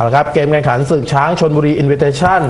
เอาละครับเกมการแข่งขันศึกช้างชนบุรีอินเว t เ t ชั่น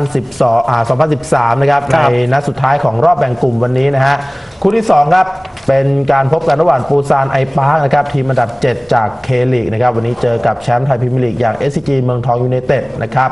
2012อ่า2013 นะครับครับในนัดสุดท้ายของรอบแบ่งกลุ่มวันนี้นะฮะ คู่ที่ 2 ครับ เป็นการพบกันระหว่างปูซานไอปาร์คนะครับ ทีมอันดับ 7 จาก K League นะครับ วันนี้เจอกับแชมป์ไทยพรีเมียร์ลีกอย่าง SCG เมืองทองยูไนเต็ดนะครับ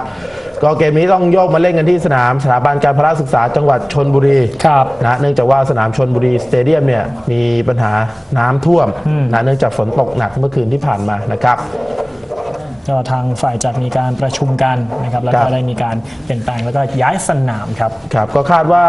ก็เกมนี้ต้องโยกมาเล่นกันที่สนามสถาบันการพลศึกษาจังหวัดชลบุรีครับนะเนื่องจากว่าสนามชลบุรีสเตเดียมเนี่ยมีปัญหาน้ำท่วมนะเนื่องจากฝนตกหนักเมื่อคืนที่ผ่านมานะครับ ก็ทางฝ่ายจัดมีการประชุมกันนะครับแล้วคก็รับได้มีการเปลี่ยนแปลงแล้วก็ย้ายสนามครับ ครับ ก็คาดว่า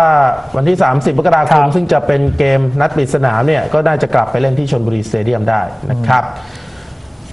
วันที่ 30มกราคมครับซึ่งจะเป็นเกมนัดปิดสนามเนี่ยก็น่าจะกลับไปเล่นที่ชนบุรีสเตเดียมได้นะครับ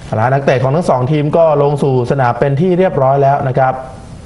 เอาละนักเตะของทั้งสองทีมก็ลงสู่สนามเป็นที่เรียบร้อยแล้วนะครับ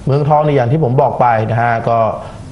เมืองทองนี่อย่างที่ผมบอกไปนะฮะก็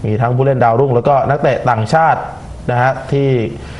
มีทั้งผู้เล่นดาวรุ่ง แล้วก็นักเตะต่างชาตินะฮะที่อ่า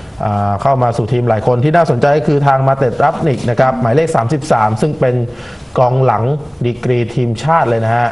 เข้ามาสู่ทีมหลายคนที่น่าสนใจก็คือทางมาเตตรับนิกนะครับหมายเลข 33 ซึ่งเป็นกองหลังดีกรีทีมชาติเลยนะฮะ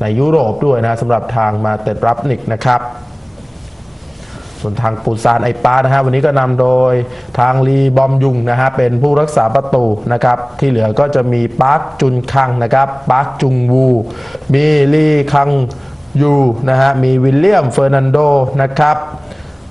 ในยุโรปด้วยนะสำหรับทางมาเตตรับนิกนะครับ ส่วนทางปูซานไอปานะฮะวันนี้ก็นำโดยทางลีบอมยุงนะฮะเป็นผู้รักษาประตูนะครับที่เหลือก็จะมีปาร์คจุนคังนะครับปาร์คจุงวูมีลีคังยูนะฮะมีวิลเลียมเฟอร์นันโดนะครับ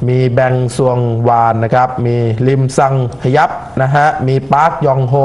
มีแบงซวงวานนะครับ มีลิมซังฮยับนะฮะ มีปาร์คยองโฮ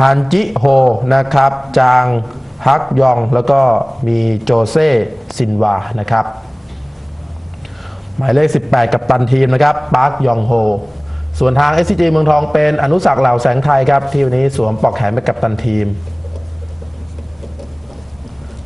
ฮันจิโฮนะครับ จางฮักยอง แล้วก็มีโจเซ่ซินวานะครับ หมายเลข 18 กัปตันทีมนะครับปาร์คยองโฮส่วนทาง SCG เมืองทองเป็นอนุสักเหล่าแสงไทยครับ ที่วันนี้สวมปลอกแขนไปกัปตันทีม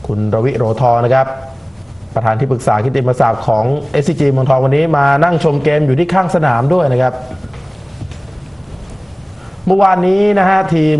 คุณรวิโรทอนะครับ ประธานที่ปรึกษากิตติมศักดิ์ของ SCG เมืองทองวันนี้มานั่งชมเกมอยู่ที่ข้างสนามด้วยนะครับ เมื่อวานนี้นะฮะทีม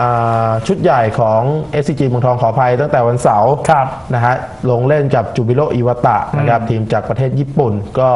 อ่าชุดใหญ่ของ SCG เมืองทองขออภัยตั้งแต่วันเสาร์ครับนะฮะลงเล่นกับจูบิโรอิวาตะนะครับทีมจากประเทศญี่ปุ่นก็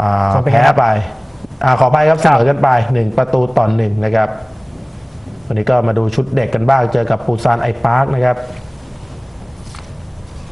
อ่าขอไปแพ้ครับไปอาขออภัยครับเสมอกันไป 1 ประตูต่อหนึ่งนะครับ วันนี้ก็มาดูชุดเด็กกันบ้างเจอกับปูซานไอปาร์คนะครับ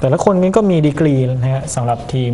แต่ละคนนี้ก็มีดีกรีนะฮะสำหรับทีม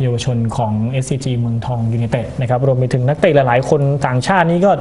เยาวชนของ SCG เมืองทองยูไนเต็ดนะครับรวมไปถึงนักเตะหลายๆ คนต่างชาตินี้ก็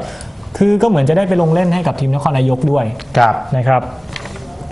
คือก็เหมือนจะได้ไปลงเล่นให้กับทีมนครนายกด้วยครับนะครับ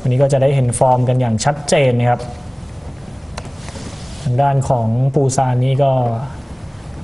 วันนี้ก็จะได้เห็นฟอร์มกันอย่างชัดเจนนะครับ ทางด้านของปูซานนี่ก็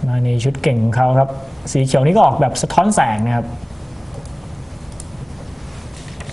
มาในชุดเก่งของเขาครับ สีเขียวนี่ก็ออกแบบสะท้อนแสงนะครับ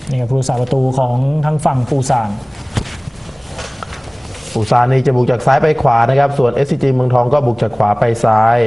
นี่ครับผู้สาประตูของทางฝั่งปูซาน ปูซานนี่จะบุกจากซ้ายไปขวานะครับ ส่วน SCG เมืองทองก็บุกจากขวาไปซ้าย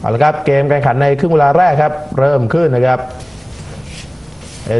เอาละครับเกมการแข่งขันในครึ่งเวลาแรกครับ เริ่มขึ้นนะครับ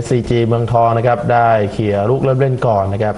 SCG เมืองทองนะครับ ได้เขี่ยลูกเริ่มเล่นก่อนนะครับ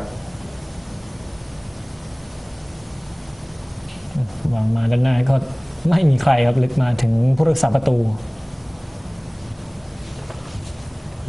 วางมาด้านหน้าก็ไม่มีใครครับ ลึกมาถึงผู้รักษาประตู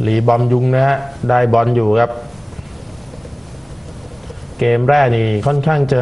หลีบอมยุงนะฮะได้บอลอยู่ครับ เกมแรกนี่ค่อนข้างจะ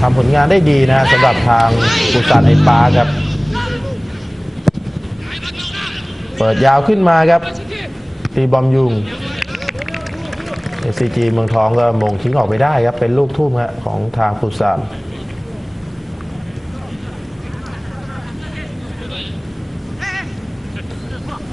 ทำผลงานได้ดีนะสำหรับทางกุซานไอปาครับ เปิดยาวขึ้นมาครับหลีบอมยุง SCG เมืองทองก็มงทิ้งออกไปได้ครับ เป็นลูกทุ่มครับของทางกุซาน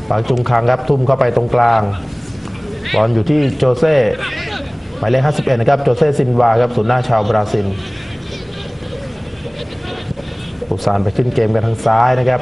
ปางจุงคังครับทุ่มเข้าไปตรงกลางบอลอยู่ที่โจเซ่ หมายเลข 51 นะครับ โจเซซินวาครับศูนย์หน้าชาวบราซิลปูซานไปขึ้นเกมกันทางซ้ายนะครับ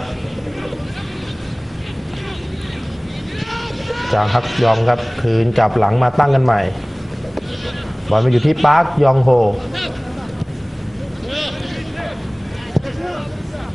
จางฮักยองครับคืนกลับหลังมาตั้งกันใหม่บอลมาอยู่ที่ปาร์คยองโฮ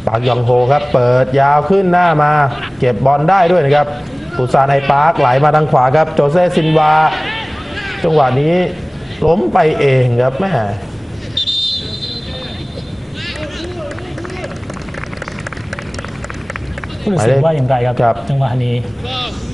ปาร์คยองโฮครับ เปิดยาวขึ้นหน้ามา เก็บบอลได้ด้วยนะครับปูซานไอปาร์คไหลมาทางขวาครับ โจเซซินวา จังหวะนี้ล้มไปเองครับแม่ผู้ตัดสินว่าอย่างไรครับครับจังหวะนี้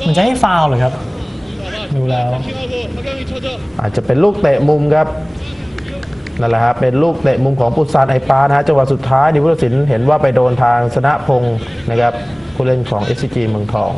มันจะให้ฟาวล์เหรอครับ ดูแล้ว อาจจะเป็นลูกเตะมุมครับนั่นแหละฮะเป็นลูกเตะมุมของปุซานไอปานะฮะจังหวะสุดท้ายนี่ผู้ตัดสินเห็นว่าไปโดนทางสนะพงศ์นะครับผู้เล่นของ SCG เมืองทอง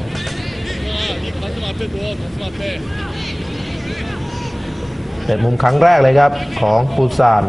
เตะมุมครั้งแรกเลยครับ ของปูซาน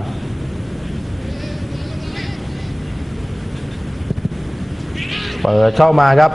เปิดเข้ามาครับ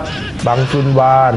บังจุนวาน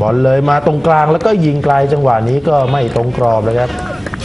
บอลเลยมาตรงกลางแล้วก็ยิงไกลจังหวะนี้ก็ไม่ตรงกรอบเลยครับ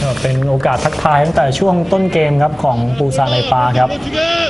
ก็เป็นโอกาสทักทายตั้งแต่ช่วงต้นเกมครับของปูซานไอปาร์คครับ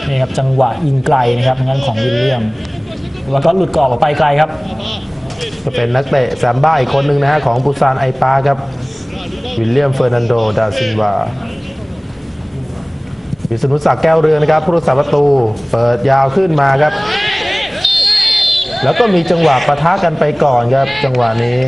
นี่ครับจังหวะยิงไกลนะครับทางด้านของวิลเลียม แล้วก็หลุดกรอบออกไปไกลครับก็เป็นนักเตะแซมบ้าอีกคนหนึ่งนะฮะของปูซานไอปาร์คครับ วิลเลียมเฟอร์นันโด ดาซินวาวิษณุศักดิ์แก้วเรือนะครับ ผู้รักษาประตู เปิดยาวขึ้นมาครับ แล้วก็มีจังหวะปะทะกันไปก่อนครับ จังหวะนี้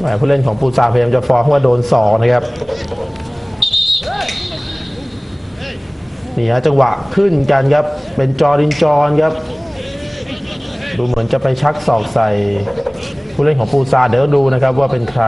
หมผู้เล่นของปูซาพยายามจะฟ้องว่าโดนสองนะครับนี่ฮะจังหวะขึ้นกันครับ เป็นจอรินจอนครับ ดูเหมือนจะไปชักศอกใส่ ผู้เล่นของปูซาเดี๋ยวดูนะครับว่าเป็นใคร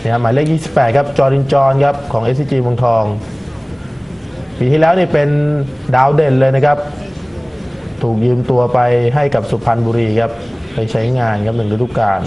เนี่ยหมายเลข 28 ครับ จอรินจอนครับ ของ SCG เมืองทอง ปีที่แล้วนี่เป็นดาวเด่นเลยนะครับ ถูกยืมตัวไปให้กับสุพรรณบุรีครับ ไปใช้งานครับหนึ่งฤดูกาล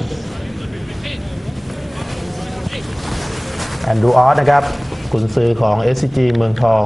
แอนดรูว์ออร์ดนะครับกุนซือของ SCG เมืองทอง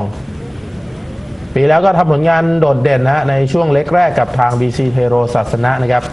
ปีแล้วก็ทำผลงานโดดเด่นนะฮะในช่วงเลกแรกกับทาง BEC เทโรศาสนนะครับ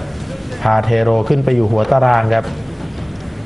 พาเทโรขึ้นไปอยู่หัวตารางครับ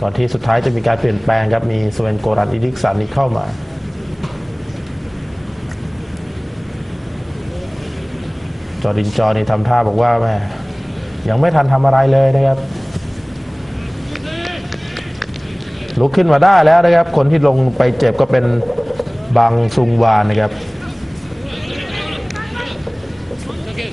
ก่อนที่สุดท้ายจะมีการเปลี่ยนแปลงครับ มีสเวนโกรันอีริกสันนี่เข้ามาจอร์ดินจอนี่ทำท่าบอกว่าแม่ยังไม่ทันทำอะไรเลยนะครับ ลุกขึ้นมาได้แล้วนะครับ คนที่ลงไปเจ็บก็เป็นบังซุงวานนะครับ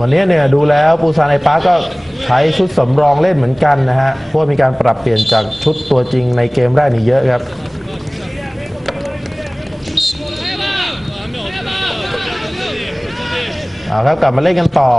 วันนี้เนี่ยดูแล้วปูซานไอปาร์คก็ ใช้ชุดสำรองเล่นเหมือนกันนะฮะเพราะมีการปรับเปลี่ยนจากชุดตัวจริงในเกมแรกนี่เยอะครับเอาครับกลับมาเล่นกันต่อ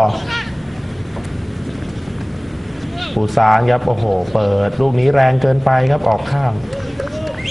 ปูซานครับโอ้โห เปิดลูกนี้แรงเกินไปครับออกข้าง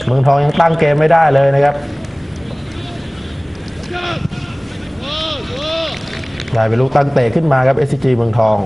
เมืองทองยังตั้งเกมไม่ได้เลยนะครับได้เป็นลูกตั้งเตะขึ้นมาครับ SCG เมืองทอง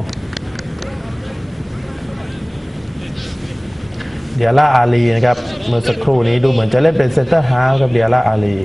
เดียร่าอาลีนะครับเมื่อสักครู่นี้ดูเหมือนจะเล่นเป็นเซนเตอร์ฮาล์ฟครับเดียร่าอาลี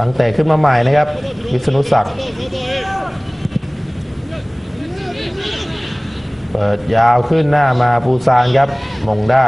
ตั้งแต่ขึ้นมาใหม่นะครับ วิษณุศักดิ์เปิดยาวขึ้นหน้ามาปูซานครับมงได้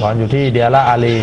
บอลอยู่ที่เดียร่าอาลี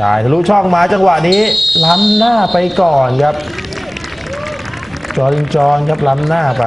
จ่ายทะลุช่องมาจังหวะนี้ ล้ำหน้าไปก่อนครับ จอรินจอนครับล้ำหน้าไป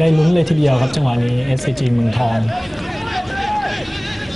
ได้ลุ้นเลยทีเดียวครับจังหวะนี้ SCG เมืองทอง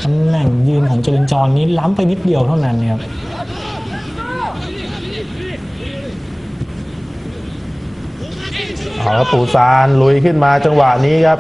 ตำแหน่งยืนของจรินจรนี้ล้ำไปนิดเดียวเท่านั้นครับเอาครับปูซานลุยขึ้นมาจังหวะนี้ครับ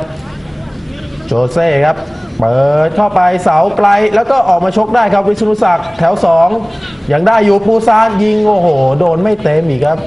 โจเซ่ครับ เปิดเข้าไปเสาไกลแล้วก็ออกมาชกได้ครับวิษณุศักดิ์แถว2ยังได้อยู่ปูซานยิงโอ้โห โดนไม่เต็มอีกครับ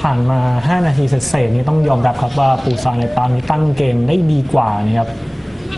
ผ่านมา 5 นาทีเศษๆนี้ต้องยอมรับครับว่าปูซานในปาล์มนี้ตั้งเกมได้ดีกว่านะครับ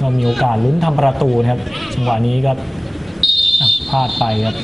เรามีโอกาสลุ้นทำประตูนะครับจังหวะนี้ก็พลาดไปครับ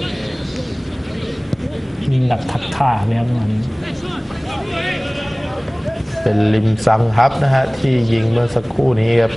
ยิงแบบทักท่าเลยครับจังหวะนี้ เป็นลิมซังฮับนะฮะ ที่ยิงเมื่อสักครู่นี้ครับ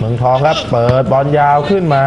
เมืองทองครับ เปิดบอลยาวขึ้นมา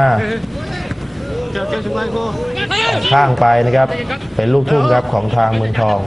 ข้างไปนะครับ เป็นลูกทุ่มครับของทางเมืองทอง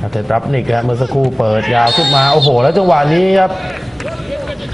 อาเทรับนิกครับเมื่อสักครู่เปิดยาวขึ้นมา โอ้โห แล้วจังหวะนี้ครับ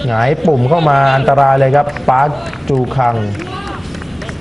หงายปุ่มเข้ามาอันตรายเลยครับปาร์คจูคัง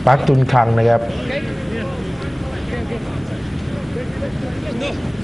ปาร์คจุนคังนะครับ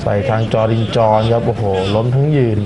ใส่ทางจอรินจอนครับ โอ้โห ล้มทั้งยืน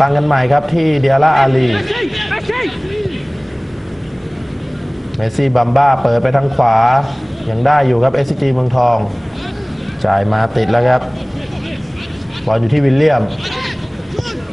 ตั้งกันใหม่ครับที่เดียร่าอาลี เมสซี่บัมบ้าเปิดไปทางขวา ยังได้อยู่ครับ SCG เมืองทอง จ่ายมาติดแล้วครับ บอลอยู่ที่วิลเลียม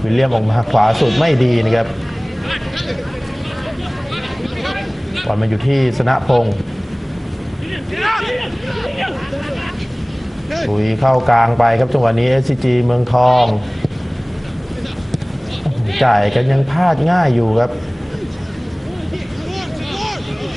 วิลเลียมออกมาขวาสุดไม่ดีนะครับ บอลมาอยู่ที่สนะพงศ์ลุยเข้ากลางไปครับจังหวะนี้ SCG เมืองทอง จ่ายกันยังพลาดง่ายอยู่ครับ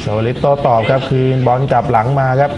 เชาวลิตโตตอบครับคืนบอลกลับหลังมาครับ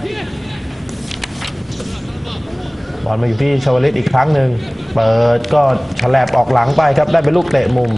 บอลมาอยู่ที่เชาวลิตอีกครั้งหนึ่ง เปิดก็แฉลบออกหลังไปครับได้เป็นลูกเตะมุม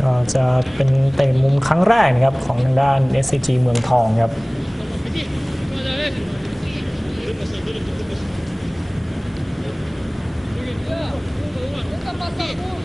ก็ จะเป็นเตะมุมครั้งแรกนะครับของทางด้าน SCG เมืองทองครับ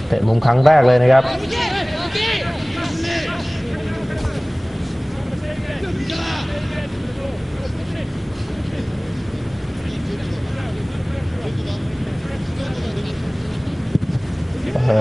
เตะมุมครั้งแรกเลยนะครับ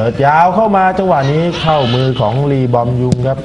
เปิดยาวเข้ามาจังหวะนี้เข้ามือของลีบอมยุงครับ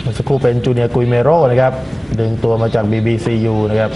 เมื่อสักครู่เป็นจูเนียกุยเมโรนะครับ ดึงตัวมาจาก BBCU นะครับ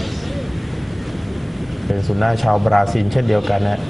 เป็นศูนย์หน้าชาวบราซิลเช่นเดียวกันนะ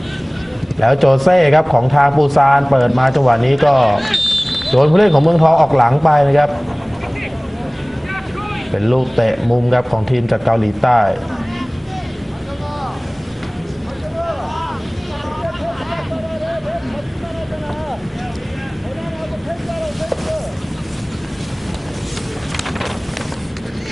แล้วโจเซ่ครับของทางปูซานเปิดมาจังหวะนี้ก็โดนผู้เล่นของเมืองทองออกหลังไปนะครับ เป็นลูกเตะมุมครับของทีมจากเกาหลีใต้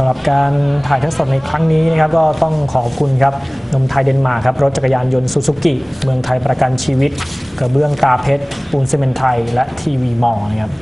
สำหรับการถ่ายทอดสดในครั้งนี้นะครับก็ต้องขอบคุณครับนมไทยเดนมาร์กครับรถจักรยานยนต์ซูซูกิเมืองไทยประกันชีวิต กระเบื้องตาเพชรปูนซีเมนต์ไทย และทีวีมอนะครับ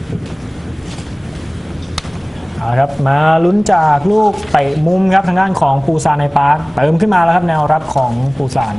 เอาครับมาลุ้นจากลูกเตะมุมครับทางด้านของปูซานในปาร์คเติมขึ้นมาแล้วครับแนวรับของปูซาน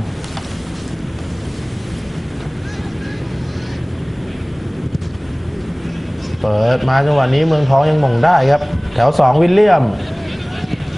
เปิดมาจังหวะนี้เมืองทองยังโหม่งได้ครับ แถวสองวิลเลียม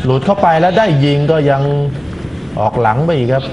หลุดเข้าไปแล้วได้ยิงก็ยังออกหลังไปอีกครับ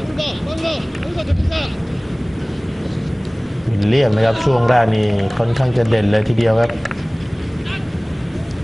วิลเลียมนะครับช่วงแรกนี่ค่อนข้างจะเด่นเลยทีเดียวครับ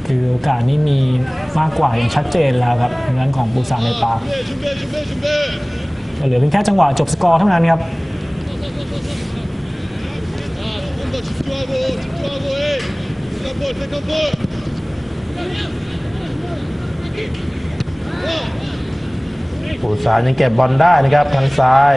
คือโอกาสนี้มีมากกว่าอย่างชัดเจนแล้วครับทางด้านของปูซานไอปาร์คเหลือเพียงแค่จังหวะจบสกอร์เท่านั้นครับเปูซานยังเก็บบอลได้นะครับ ทางซ้าย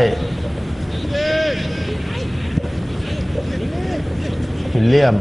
วิลเลียม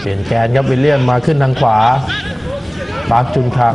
เปลี่ยนแกนครับวิลเลียมมาขึ้นทางขวาปาร์คจุนคัง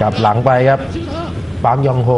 กลับหลังไปครับปาร์คยองโฮ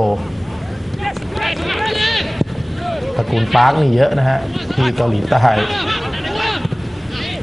ตระกูลปาร์คนี่เยอะนะฮะที่เกาหลีใต้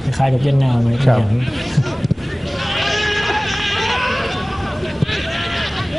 คล้ายๆกับเวียดนามเลยครับ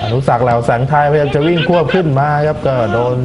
อนุสักเหล่าแสงไทยพยายามจะวิ่งควบขึ้นมาครับก็โดน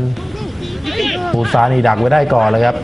ปูซานีดักไว้ได้ก่อนเลยครับ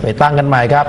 ไปตั้งกันใหม่ครับ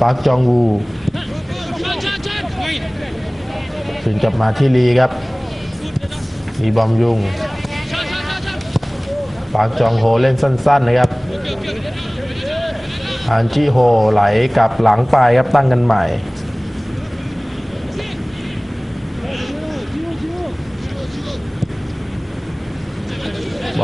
ปาร์คจองวูถึงกลับมาที่ลีครับลีบอมยุงปาร์คจองโฮเล่นสั้น ๆ นะครับอันจิโฮไหลกลับหลังไปครับตั้งกันใหม่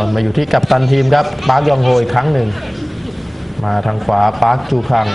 อลมาอยู่ที่กัปตันทีมครับปาร์คยองโฮอีกครั้งหนึ่ง มาทางขวาปาร์คจูคัง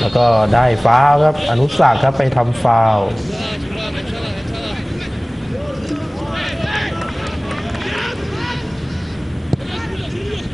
แล้วก็ได้ฟาวครับอนุสักครับไปทำฟาว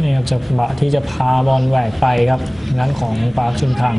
นี่ครับจังหวะที่จะพาบอลแหวกไปครับทางด้นของปาร์คชุนคัง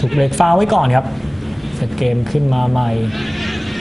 ถูกเบรกฟาวไว้ก่อนครับ เสร็จเกมขึ้นมาใหม่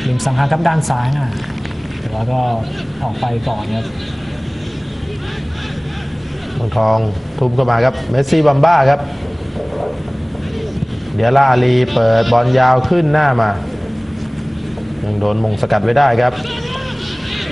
ลิมสังหาครับด้านซ้ายนะแล้วก็ ออกไปก่อนครับเมืองทองทุ่มเข้ามาครับ เมสซี่บัมบ้าครับ เดียร่าอาลีเปิดบอลยาวขึ้นหน้ามา ยังโดนมงสกัดไว้ได้ครับ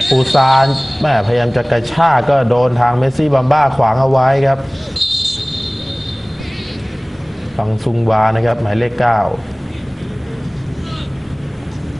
ปูซานแม่พยายามจะกระชากก็โดนทางเมสซี่บัมบ้าขวางเอาไว้ครับฟังซุงวานะครับ หมายเลขเก้า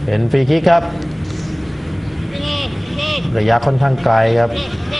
เป็นฟรีคิกครับ ระยะค่อนข้างไกลครับ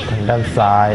ทางด้านซ้าย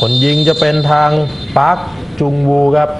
คนยิงจะเป็นทางปาร์คจุงวูครับ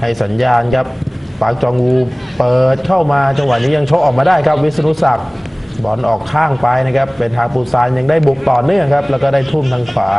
ให้สัญญาณครับ ปาร์คจองูเปิดเข้ามาจังหวะนี้ยังโชกออกมาได้ครับ วิษณุศักดิ์บอลออกข้างไปนะครับ เป็นทางปูซานยังได้บุกต่อเนื่องครับ แล้วก็ได้ทุ่มทางขวา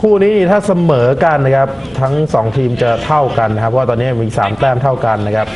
คู่นี้ถ้าเสมอกันนะครับ ทั้ง 2 ทีมจะเท่ากันนะครับ เพราะตอนนี้มี 3 แต้มเท่ากันนะครับ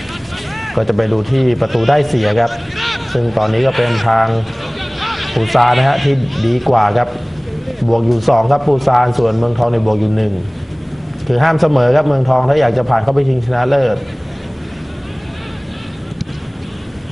ก็จะไปดูที่ประตูได้เสียครับ ซึ่งตอนนี้ก็เป็นทางปูซานนะฮะที่ดีกว่าครับ บวกอยู่ 2 ครับปูซานส่วนเมืองทองในบวกอยู่ 1 คือห้ามเสมอครับเมืองทองถ้าอยากจะผ่านเข้าไปชิงชนะเลิศ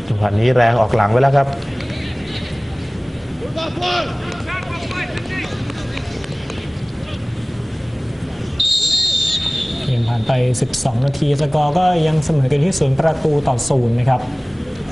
จังหวะนี้แรงออกหลังไว้แล้วครับเกมผ่านไป 12 นาทีสกอร์ก็ยังเสมอกันที่ศูนย์ประตูต่อศูนย์นะครับ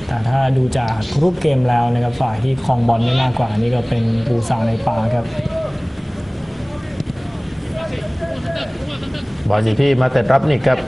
แต่ถ้าดูจากรูปเกมแล้วนะครับฝ่ายที่ครองบอลได้มากกว่านี่ก็เป็นปูซาในป่าครับ บอลอยู่ที่มาเต็ดรับนิกครับ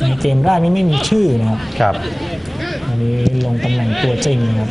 ในเกมแรกนี่ไม่มีชื่อนะครับ ครับวันนี้ลงตำแหน่งตัวจริงนะครับ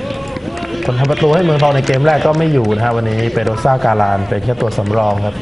คนทำประตูให้เมืองทองในเกมแรกก็ไม่อยู่นะฮะวันนี้เปโดซ่าการานเป็นแค่ตัวสำรองครับ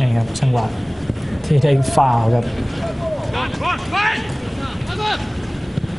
นี่ครับจังหวะที่ได้ฟาวล์ครับ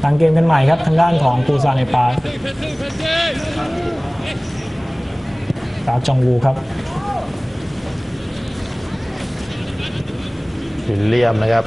ตั้งเกมกันใหม่ครับทางด้านของปูซานในปาร์ค Defensive, defensive. ปาจองวูครับวิลเลียมนะครับ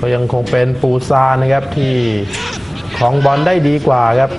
ก็ยังคงเป็นปูซานนะครับที่ของบอลได้ดีกว่าครับ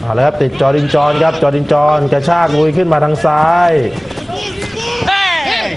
เอาละครับติดจอดินจอนครับจอดินจอนกระชากลุยขึ้นมาทางซ้าย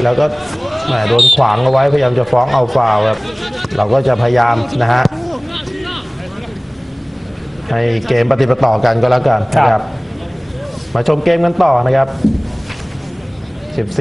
แล้วก็แหมโดนขวางเอาไว้พยายามจะฟ้องเอาฟาวครับเราก็จะพยายามนะฮะ ให้เกมปฏิปต่อกันก็แล้วกันนะคครัรับบมาชมเกมกันต่อนะครับ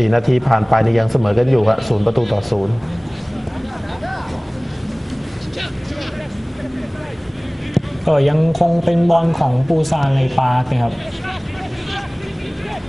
14 นาทีผ่านไปนี่ยังเสมอกันอยู่ครับศูนย์ประตูต่อศูนย์ก็ยังคงเป็นบอลของปูซานในปาร์คนะครับ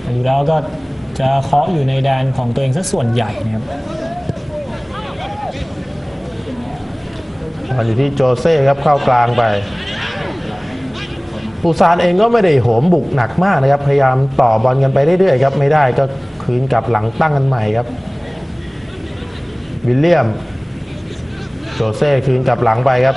ดูแล้วก็จะเคาะอยู่ในแดนของตัวเองซะส่วนใหญ่นะครับบอลอยู่ที่โจเซ่ครับเข้ากลางไป ปูซานเองก็ไม่ได้โหมบุกหนักมากนะครับ พยายามต่อบอลกันไปเรื่อยๆครับ ไม่ได้ก็คืนกลับหลังตั้งกันใหม่ครับ วิลเลียมโจเซ่คืนกลับหลังไปครับ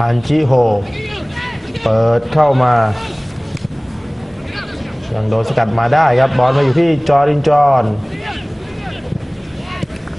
ฮันชิโฮ เปิดเข้ามายังโดนสกัดมาได้ครับ บอลมาอยู่ที่จอรินจอน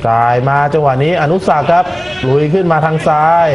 จ่ายมาจังหวะนี้อนุสักครับ ลุยขึ้นมาทางซ้าย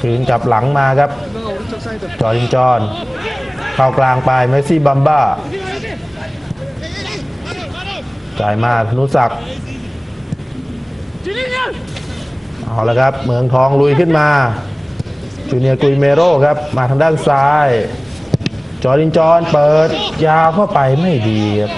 คืนกลับหลังมาครับ จอร์ดินจอนเข้ากลางไปเมสซี่บัมบ้าจ่ายมาอนุสักเอาละครับ เมืองทองลุยขึ้นมาจูเนียร์กุยเมโรครับ มาทางด้านซ้าย จอร์ดินจอนเปิดยาวเข้าไปไม่ดีครับ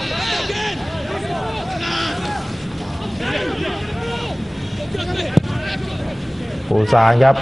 ปูซานครับ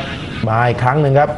มาอีกครั้งหนึ่งครับ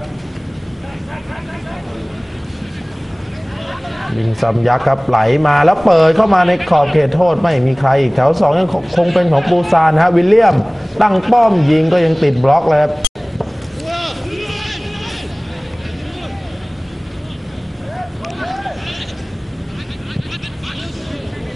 ยิงซัมยักษ์ครับไหลมาแล้วเปิดเข้ามาในขอบเขตโทษไม่มีใครอีกแถวสองยังคงเป็นของปูซานฮะวิลเลียม ตั้งป้อมยิงก็ยังติดบล็อกเลยครับ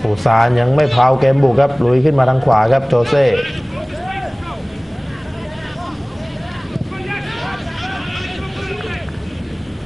ปูซานยังไม่พาวเกมบุกครับลุยขึ้นมาทางขวาครับโจเซ่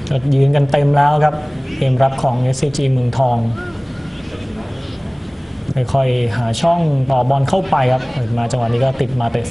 ก็ยืนกันเต็มแล้วครับเกมรับของ SCG เมืองทองค่อยๆหาช่องต่อบอลเข้าไปครับเปิดมาจังหวะนี้ก็ติดมาเตส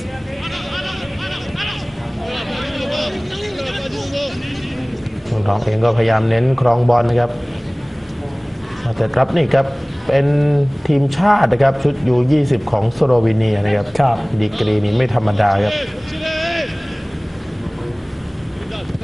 เมืองทองเองก็พยายามเน้นครองบอลนะครับแต่รับนี่ครับเป็นทีมชาตินะครับชุดยู20 ของสโลวีเนียนะครับครับดีกรีนี้ไม่ธรรมดาครับ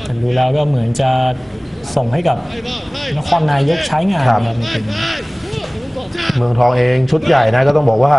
แต่ ดูแล้วก็เหมือนจะส่งให้กับนครนายกใช้งานครับ นะครับในเกมนี้เมืองทองเองชุดใหญ่นะก็ต้องบอกว่า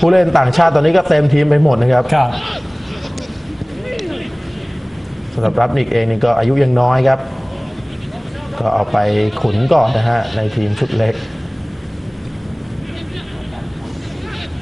ผู้เล่นต่างชาติตอนนี้ก็เต็มทีมไปหมดนะครับครับสำหรับรับนิกเองนี่ก็อายุยังน้อยครับ ก็เอาไปขุนก่อนนะฮะในทีมชุดเล็ก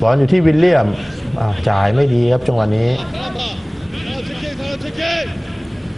บอลอยู่ที่วิลเลียมอ่าจ่ายไม่ดีครับจังหวะนี้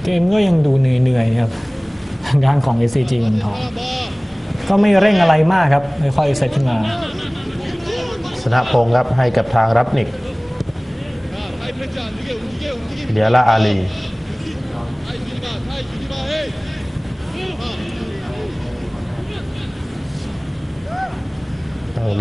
เกมก็ยังดูเหนื่อยๆครับทางด้านของ SCG เมืองทองก็ไม่เร่งอะไรมากครับค่อยเซตขึ้นมา สนะพงศ์ครับให้กับทางรับนิกเดียร่าอาลี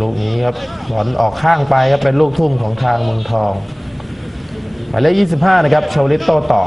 ลูกนี้ครับบอลออกข้างไปครับเป็นลูกทุ่มของทางเมืองทองหมายเลข25 นะครับโชลิตโตต่อ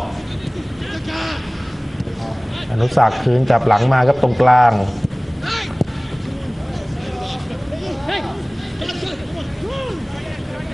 อนุสักดิ์คืนกลับหลังมาครับตรงกลาง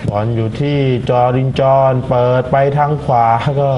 บอลอยู่ที่จอรินจอนเปิดไปทางขวาก็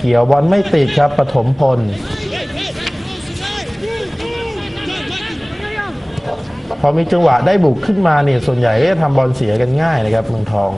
เกี่ยวบอลไม่ติดครับปฐมพลพอมีจังหวะได้บุกขึ้นมาเนี่ยส่วนใหญ่ก็จะทำบอลเสียกันง่ายนะครับเมืองทอง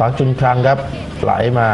ปักจุนครังครับไหลมา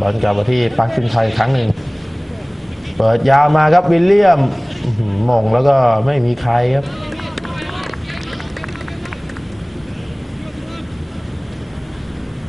บอลกลับมาที่ปักจุนชัยครั้งหนึ่งเปิดยาวมาครับวิลเลียมอื้อหือหมงแล้วก็ไม่มีใครครับ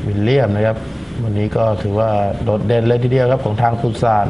วิลเลียมนะครับ วันนี้ก็ถือว่าโดดเด่นเลยทีเดียวครับของทางฟุตซาน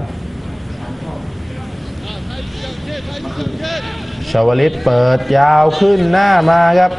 ชาวลิตเปิดยาวขึ้นหน้ามาครับ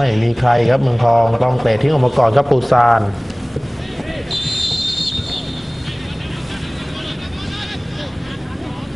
ไม่มีใครครับเมืองทองต้องเตะทิ้งออกมาก่อนครับปูซาน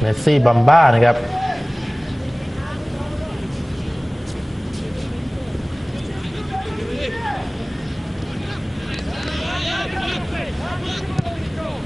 เมสซี่บัมบ้านะครับ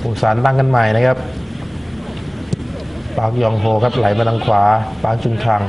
ปูซานตั้งกันใหม่นะครับ ปาร์คยองโฮครับไหลมาทางขวา ปาร์คจุนคัง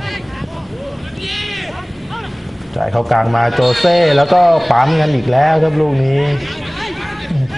จ่ายเข้ากลางมาโจเซ่แล้วก็ปั๊มกันอีกแล้วครับลูกนี้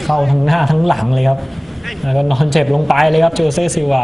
เข้าทั้งหน้าทั้งหลังเลยครับ แล้วก็นอนเจ็บลงไปเลยครับโจเซ่ซิลวา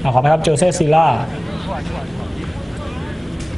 เอาขอไปครับโจเซ่ซิล่า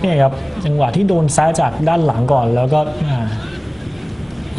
นี่ครับจังหวะที่โดนแซะจากด้านหลังก่อนแล้วก็อ่า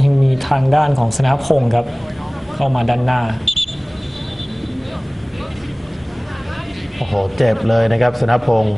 ยังมีทางด้านของสนาพงศ์ครับ เข้ามาด้านหน้าโอ้โหเจ็บเลยนะครับสนพงศ์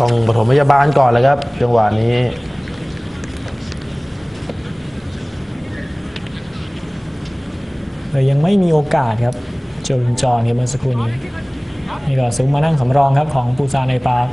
ต้องปฐมพยาบาลก่อนเลยครับ จังหวะนี้ เลยยังไม่มีโอกาสครับโจลินจอนครับเมื่อสักครู่นี้นี่ก็ซุ้มมานั่งสำรองครับของปูซานในปาร์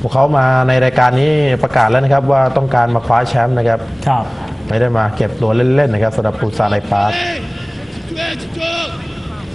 พวกเขามาในรายการนี้ประกาศแล้วนะครับว่าต้องการมาคว้าแชมป์นะครับ ครับ ไม่ได้มาเก็บตัวเล่นๆนะครับสำหรับปูซานในปาร์ค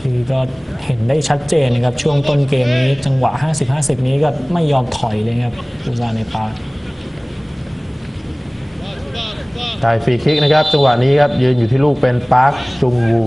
คือก็ เห็นได้ชัดเจนนะครับ ช่วงต้นเกมนี้จังหวะ 50-50 นี้ก็ไม่ยอมถอยเลยครับอูซาเนปาได้ฟรีคิกนะครับ จังหวะนี้ครับยืนอยู่ที่ลูกเป็นปาร์คจุงวู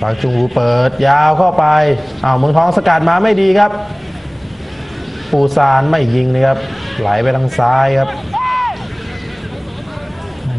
ปาร์คจุงวูเปิดยาวเข้าไปอ้าวเมืองทองสกัดมาไม่ดีครับ ปูซานไม่ยิงนะครับ ไหลไปทางซ้ายครับ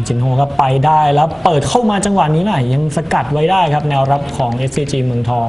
จินโฮครับไปได้แล้วเปิดเข้ามาจังหวะนี้หน่อยยังสกัดไว้ได้ครับ แนวรับของ SCG เมืองทอง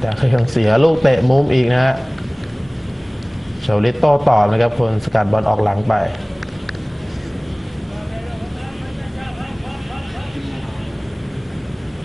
แต่ก็ยังเสียลูกเตะมุมอีกนะฮะเชาวลิตโตตอบนะครับคนสกัดบอลออกหลังไป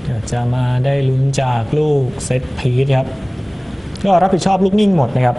เดี๋ยวจะมาได้ลุ้นจากลูก set piece ครับ ก็รับผิดชอบลูกนิ่งหมดนะครับ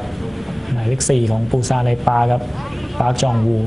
หมายเลข4ของปูซานไอปาร์คครับปาร์คจองวู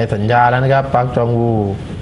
ให้สัญญาแล้วนะครับปักจองวู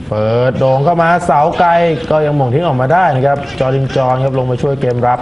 เปิดโด่งเข้ามาเสาไกลก็ยังมงทิ้งออกมาได้นะครับ จอรินจอนครับลงมาช่วยเกมรับ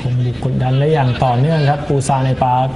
คงบุกกดดันได้อย่างต่อเนื่องครับปูซาในปาร์ค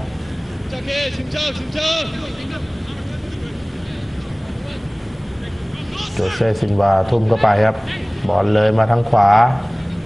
โจเซซินวาทุ่มเข้าไปครับ บอลเลยมาทางขวา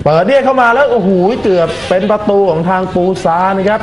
เปิดเนี่ยเข้ามาแล้วโอ้โหเกือบเป็นประตูของทางปูซานะครับ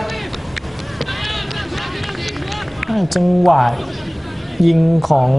จังหวะยิงของ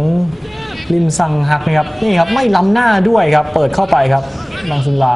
ริมซังฮักนะครับนี่ครับไม่ล้ำหน้าด้วยครับ เปิดเข้าไปครับบางสุนลา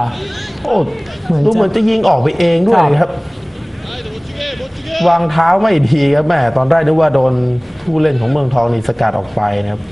โอ้เหมือนดูเหมือนจะยิงออกไปเองด้วยครับ วางเท้าไม่ดีครับแม่ตอนแรกนึกว่าโดนผู้เล่นของเมืองทองนี่สกัดออกไปนะครับ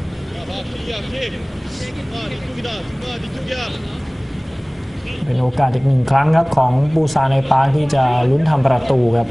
เป็นโอกาสอีกหนึ่งครั้งครับของบูซาในปาร์ที่จะลุ้นทำประตูครับ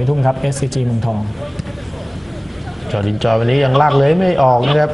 ไม่ทุ่มครับ SCG เมืองทองจอร์ดินจอยวันนี้ยังลากเลยไม่ออกนะครับ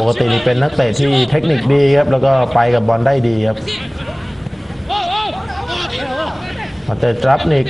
ปกตินี่เป็นนักเตะที่เทคนิคดีครับ แล้วก็ไปกับบอลได้ดีครับมาเตะดรับนิก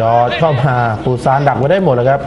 ยอดเข้ามาปูซานดักไว้ได้หมดแล้วครับ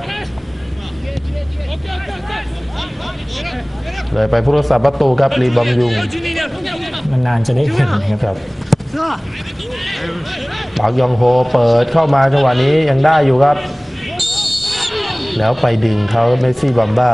เลยไปผู้รักษาประตูครับรีบอมยุงนานๆจะได้เห็นนะครับครับ ปากยองโฮเปิดเข้ามาจังหวะนี้ยังได้อยู่ครับ แล้วไปดึงเขาเมสซี่บัมบ้า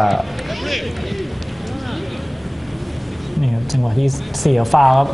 นี่ครับจังหวะที่เสียฟาวครับ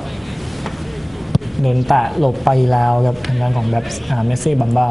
เดินแตะหลบไปแล้วครับทางด้านของแบบเมสซี่บัมบ้า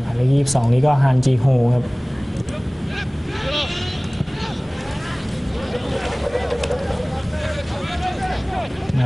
หมายเลขยี่สิบสองนี้ก็ฮันจีโฮครับ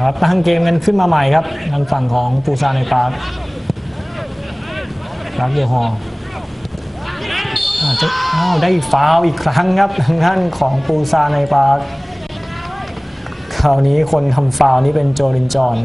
ครับตั้งเกมกันขึ้นมาใหม่ครับทางฝั่งของปูซานในปาร์ครักเยฮออาจจะอ้าวได้ฟาวอีกครั้งครับทางด้านของปูซานในปาร์คคราวนี้คนทำฟาวนี้เป็นโจลินจอน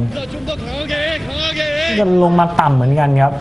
จะลงมาต่ำเหมือนกันครับ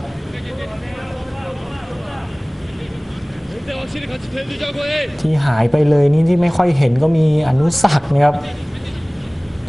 ที่หายไปเลยนี่ที่ไม่ค่อยเห็นก็มีอนุสักนะครับ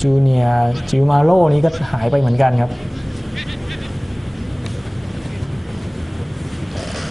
จูเนียจิวมาโร่นี่ก็หายไปเหมือนกันครับ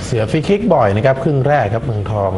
เสียฟรีคิกบ่อยนะครับครึ่งแรกครับเมืองทอง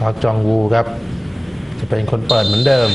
พักจองวูครับ จะเป็นคนเปิดเหมือนเดิม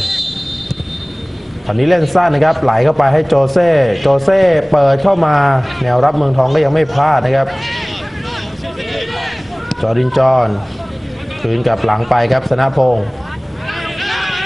ตอนนี้เล่นสั้นนะครับ ไหลเข้าไปให้โจเซ่โจเซ่เปิดเข้ามาแนวรับเมืองทองก็ยังไม่พลาดนะครับ จอร์ดินจอนคืนกับหลังไปครับสนพงศ์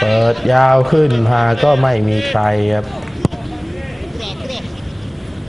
เปิดยาวขึ้นมาก็ไม่มีใครครับ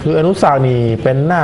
คืออนุสาวนี่เป็นหน้า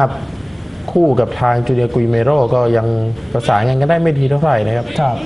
คู่กับทางจูเนียกุยเมโรก็ยังประสานงานกันได้ไม่ดีเท่าไหร่นะครับ ครับ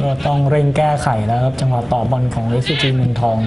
ก็ต้องเร่งแก้ไขแล้วครับ จังหวะต่อบอลของ s อ g เมืองทอง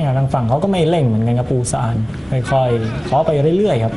เนี่ยทางฝั่งเขาก็ไม่เร่งเหมือนกันครับปูซานค่อยๆเคาะไปเรื่อยๆครับ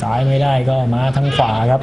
ซ้ายไม่ได้ก็มาทางขวาครับ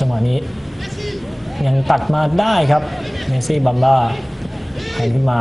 จังหวะนี้ ยังตัดมาได้ครับเมสซี่บัมบ้าแทงขึ้นมา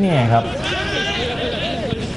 เนี่ยครับ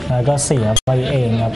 แล้วก็เสียไปเองครับ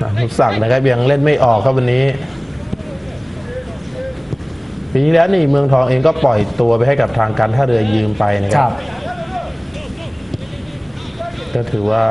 อนุสักนะครับยังเล่นไม่ออกครับวันนี้ ปีที่แล้วนี่เมืองทองเองก็ปล่อยตัวไปให้กับทางการท่าเรือยืมไปนะคครัรับ บ ก็ถือว่า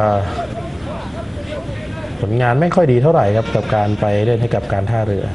ผลงานไม่ค่อยดีเท่าไหร่ครับกับการไปเล่นให้กับการท่าเรือ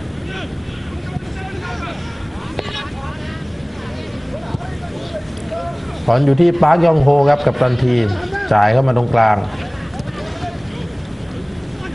บอลอยู่ที่ปาร์คยองโฮครับกับตันทีม จ่ายเข้ามาตรงกลาง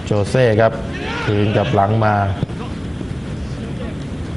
โจเซ่ครับ คืนกลับหลังมา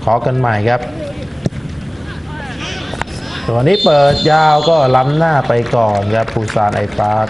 ขอกันใหม่ครับ ส่วนนี้เปิดยาวก็ล้ำหน้าไปก่อนครับปูซานไอปาร์ค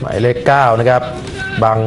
หมายเลขเก้านะครับ บัง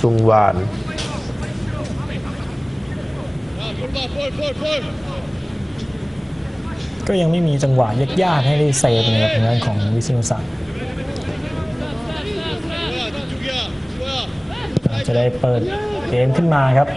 ซุงวานก็ยังไม่มีจังหวะยากๆให้ได้เซฟนงานของวิศนุศัก์ จะได้เปิดเกมขึ้นมาครับ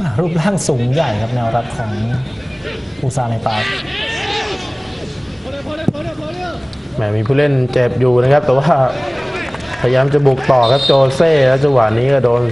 อะรูปร่างสูงใหญ่ครับแนวรับของปูซานในปาร์คแหมมีผู้เล่นเจ็บอยู่นะครับ แต่ว่าพยายามจะบุกต่อครับโจเซ่แล้วจังหวะนี้ก็โดน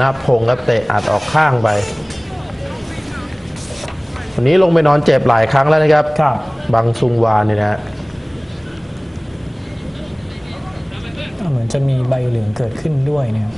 นาพงศ์ครับเตะอัดออกข้างไป วันนี้ลงไปนอนเจ็บหลายครั้งแล้วนะครับครับบังซุงวานเนี่ยนะือนจะมีใบเหลืองเกิดขึ้นด้วยเนี่ย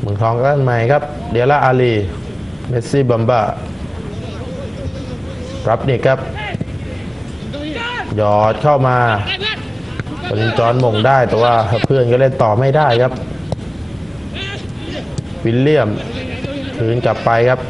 เบมืองทองด้านใหม่ครับ เดียร่าอาลี เมสซี่บัมบารับนี่ครับ หยอดเข้ามาบอลจอนมงได้แต่ว่าเพื่อนก็เล่นต่อไม่ได้ครับ วิลเลียมคืนกลับไปครับ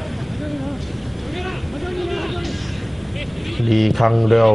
ลีคังเร็ว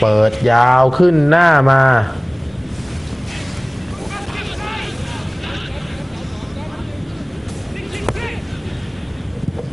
เปิดยาวขึ้นหน้ามา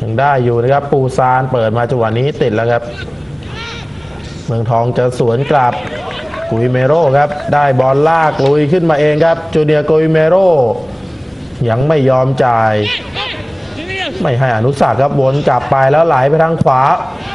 ยังได้อยู่นะครับ ปูซานเปิดมาจังหวะนี้ติดแล้วครับ เมืองทองจะสวนกลับกุยเมโรครับ ได้บอลลากลุยขึ้นมาเองครับ จูเนียร์กุยเมโรยังไม่ยอมจ่าย ไม่ให้อนุสักครับวนกลับไปแล้วไหลไปทางขวา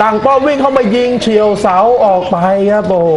ตั้งเป้าวิ่งเข้ามายิงเฉียวเสาออกไปครับโอ้โห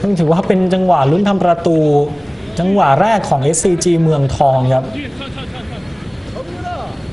ซึ่งถือว่าเป็นจังหวะลุ้นทำประตู จังหวะแรกของ SCG เมืองทองครับ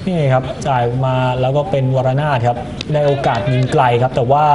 นี่ครับจ่ายมาแล้วก็เป็นวรนาถครับได้โอกาสยิงไกลครับ แต่ว่า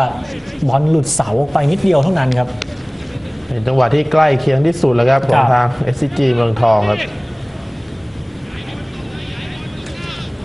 บอลหลุดเสาออกไปนิดเดียวเท่านั้นครับเป็นจังหวะที่ใกล้เคียงที่สุดแล้วครับของครับทาง SCG เมืองทองครับ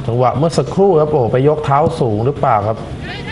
จังหวะเมื่อสักครู่ครับโอ้โหไปยกเท้าสูงหรือเปล่าครับ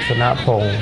ชนะพงศ์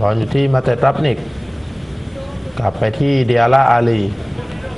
บอลอยู่ที่มาเตตรับนิก กลับไปที่เดียร่าอาลี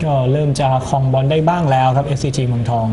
ก็เริ่มจะครองบอลได้บ้างแล้วครับ SCG เมืองทอง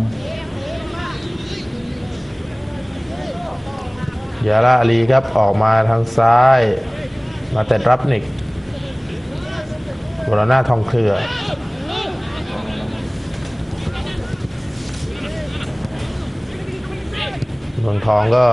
เดียร่าอาลีครับออกมาทางซ้าย มาเตตรับนิกวรนาถทองเครือ มืองทองก็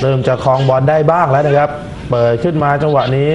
เริ่มจะคลองบอลได้บ้างแล้วนะครับ เปิดขึ้นมาจังหวะนี้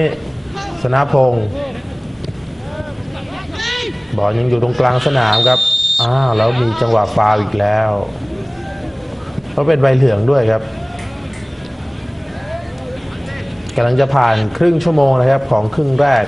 สนาพงศ์บอลยังอยู่ตรงกลางสนามครับอ้าวแล้วมีจังหวะฟาวอีกแล้วเพราเป็นใบเหลืองด้วยครับกำลังจะผ่านครึ่งชั่วโมงนะครับของครึ่งแรก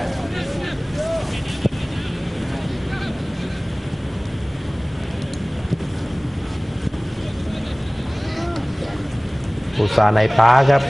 อุตสาในป้าครับ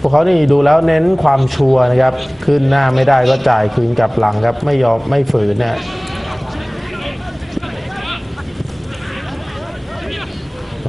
พวกเขานี่ดูแล้วเน้นความชัวนะครับ ขึ้นหน้าไม่ได้ก็จ่ายคืนกลับหลังครับ ไม่ยอมไม่ฝืนนะ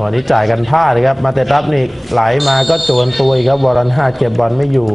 วันนี้จ่ายกันพลาดนะครับ มาเตะรับนี่ไหลมาก็โจนตัวอีกครับวอรันห้าเก็บบอลไม่อยู่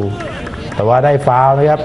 แต่ว่าได้ฟาวนะครับ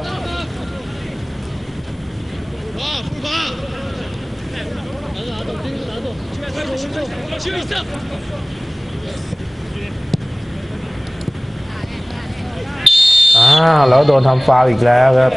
แล้วโดนทำฟาวอีกแล้วครับ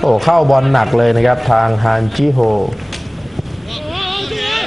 โอ้เข้าบอลหนักเลยนะครับทางฮานจิโฮ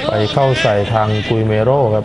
ไปเข้าใส่ทางกุยเมโรครับ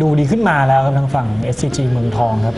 ดูดีขึ้นมาแล้วครับทางฝั่ง SCG เมืองทองครับ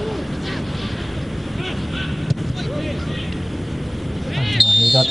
อ่าจังหวะนี้ก็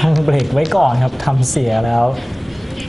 ต้องเบรกไว้ก่อนครับทำเสียแล้ว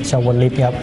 ชาวลิตครับ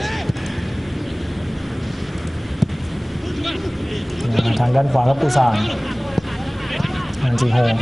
มา ทางด้านขวาครับปูซานอันจีโฮอะ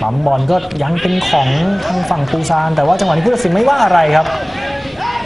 ปั๊มบอลก็ยังเป็นของทางฝั่งปูซาน แต่ว่าจังหวะนี้ผู้ตัดสินไม่ว่าอะไรครับ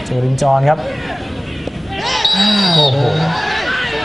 เจอรินจอนครับโอ้โห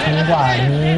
จังหวะนี้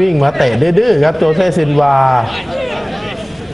วิ่งมาเตะดื้อๆครับโจเซซินวา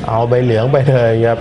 เอาใบเหลืองไปเลยครับ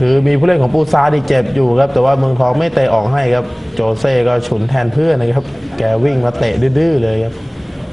คือมีผู้เล่นของปูซาดีเจ็บอยู่ครับ แต่ว่าเมืองทองไม่เตะออกให้ครับ โจเซ่ก็ฉุนแทนเพื่อนนะครับ แกวิ่งมาเตะดื้อเลยครับ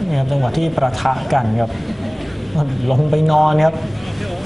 นี่ครับจังหวะที่ประทะกันครับลงไปนอนครับ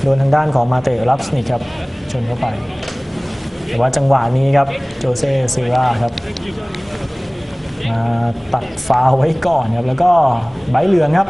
โดนทางด้านของมาเตะรับสนิกครับชนเข้าไป แต่ว่าจังหวะนี้ครับโจเซ่ซิราครับมาตัดฟาวไว้ก่อนครับแล้วก็ใบเหลืองครับ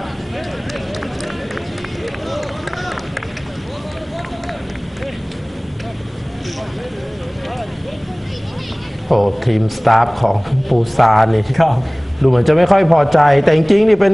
อ้ทีมสตาฟของปูซานนี่ครับดูเหมือนจะไม่ค่อยพอใจ แต่จริงๆนี่เป็น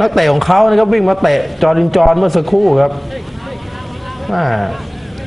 นักเตะของเขานะครับวิ่งมาเตะจอรินจอนเมื่อสักครู่ครับอ่า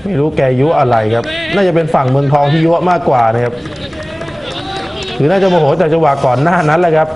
ไม่รู้แกยุอะไรครับ น่าจะเป็นฝั่งเมืองทองที่ยุมากกว่านะครับหรือน่าจะโมโหจากจังหวะก่อนหน้านั้นแหละครับ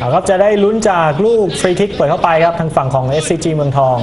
เอาครัจะได้ลุ้นจากลูกฟรีทิกเปิดเข้าไปครับทางฝั่งของ SCG เมืองทอง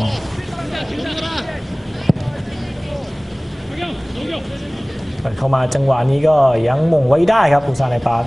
เปิดเข้ามาจังหวะนี้ก็ยังมุ่งไว้ได้ครับอุซานไนปาร์ต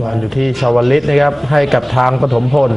บอลอยู่ที่ชาวลิตนะครับ ให้กับทางปฐมพล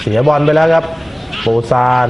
เสียบอลไปแล้วครับปูซาน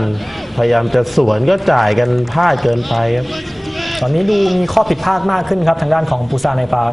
พยายามจะสวนก็จ่ายกันพลาดเกินไปครับ ตอนนี้ดูมีข้อผิดพลาดมากขึ้นครับ ทางด้านของปูซาในปาร์ค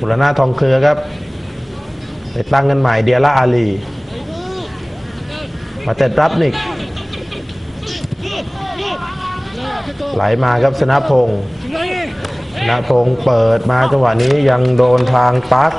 บุรณาทองเครือครับ ไปตั้งเงินใหม่เดียร่าอาลี มาเต็ดรับนิก ไหลมาครับชนะพงศ์ชนะพงศ์เปิดมาจังหวะนี้ยังโดนทางปาร์ก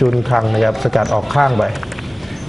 จุนคังนะครับ สกัดออกข้างไป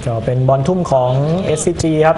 จะเป็นบอลทุ่มของ SCG ครับ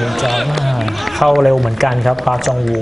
ลินจามาเข้าเร็วเหมือนกันครับปาจองวู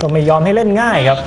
ก็ไม่ยอมให้เล่นง่ายครับ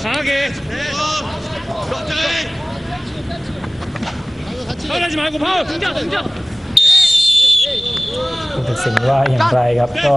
ตัดสินว่าอย่างไรครับก็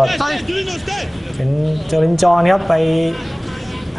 เป็นเจรินจอนครับไป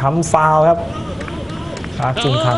ทำฟาวครับปาร์จุนคัง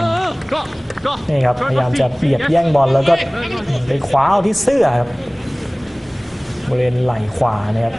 นี่ครับพยายามจะเปียกแย่งบอลแล้วก็ไปคว้าเอาที่เสื้อครับ บริเวณไหล่ขวานะครับ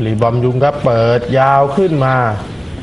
หลีบอมยุงครับเปิดยาวขึ้นมา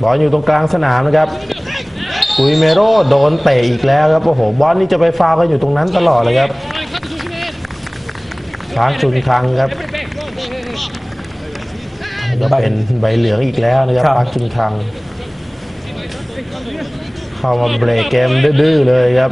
บอลอยู่ตรงกลางสนามนะครับกุยเมโรโดนเตะอีกแล้วครับโอ้โหบอลนี่จะไปฟาวกันอยู่ตรงนั้นตลอดเลยครับช้างจุนคังครับก็เป็นใบเหลืองอีกแล้วนะครับปาร์คจุนคัง เข้ามาเบรกเกมดื้อเลยครับ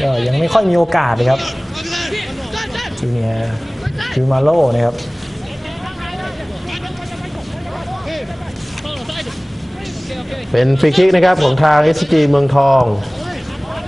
ก็ยังไม่ค่อยมีโอกาสเลยครับจูเนียจูมาโลนะครับเป็นฟรีคิกนะครับของทาง SG เมืองทอง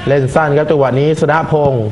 เล่นสั้นครับจังหวะนี้สนะพงศ์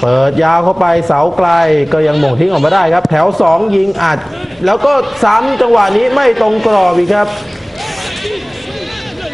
เปิดยาวเข้าไปเสาไกลก็ยังหม่งทิ้งออกมาได้ครับ แถว 2 ยิงอัด แล้วก็ซ้ำจังหวะนี้ไม่ตรงกรอบอีกครับ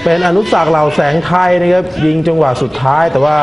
เป็นอนุสักเหล่าแสงไทยนะครับ ยิงจังหวะสุดท้ายแต่ว่า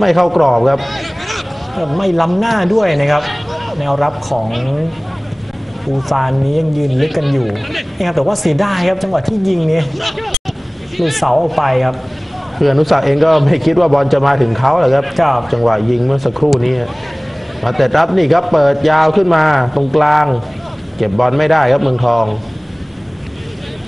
ไม่เข้ากรอบครับ ไม่ล้ำหน้าด้วยนะครับ แนวรับของปูซานนี้ยังยืนลึกกันอยู่นี่ครับแต่ว่าเสียดายครับจังหวะที่ยิงนี้หลุดเสาออกไปครับคืออนุสักษ์เองก็ไม่คิดว่าบอลจะมาถึงเขาแหละครับครับจังหวะยิงเมื่อสักครู่นี้มาแต่รับนี่ครับเปิดยาวขึ้นมาตรงกลาง เก็บบอลไม่ได้ครับเมืองทอง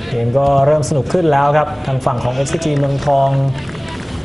เกมก็เริ่มสนุกขึ้นแล้วครับ ทางฝั่งของ SCG เมืองทอง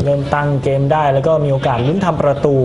เริ่มตั้งเกมได้แล้วก็มีโอกาสลุ้นทำประตู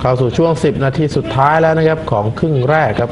เข้าสู่ช่วง 10 นาทีสุดท้ายแล้วนะครับของครึ่งแรกครับ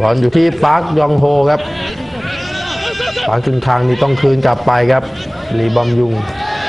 บอลอยู่ที่ปาร์คยองโฮครับปาร์คจุนทางนี่ต้องคืนกลับไปครับรีบอมยุง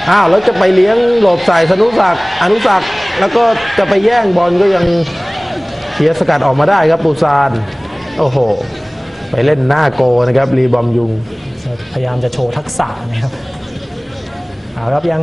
อ้าวแล้วจะไปเลี้ยงหลบใส่สนุศักดิ์อนุศักดิ์แล้วก็จะไปแย่งบอลก็ยังเคลียสกัดออกมาได้ครับปูซานโอ้โห ไปเล่นหน้าโกนะครับรีบอมยุง พยายามจะโชว์ทักษะนะครับเอาครับยัง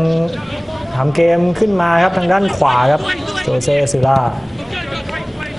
ทำเกมขึ้นมาครับทางด้านขวาครับโจเซซิล่า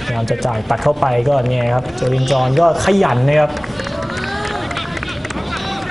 พยายามจะจ่ายตัดเข้าไปก็เนี่ยครับเจอรินจอนก็ขยันนะครับ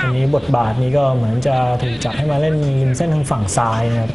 อันนี้บทบาทนี้ก็เหมือนจะถูกจับให้มาเล่นริมเส้นทางฝั่งซ้ายนะครับ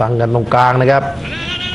ตั้งกันตรงกลางนะครับ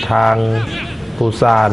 ทางปูซาน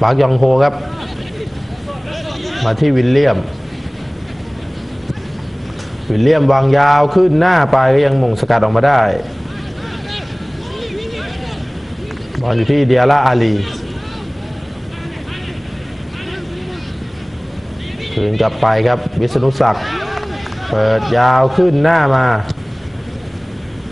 ปาร์คยองโฮครับ มาที่วิลเลียม วิลเลียมวางยาวขึ้นหน้าไปก็ยังมงสกัดออกมาได้บอลอยู่ที่เดียร่าอาลีคืนกลับไปครับ วิษณุศักดิ์เปิดยาวขึ้นหน้ามา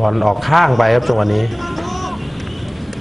บอลออกข้างไปครับจังหวะนี้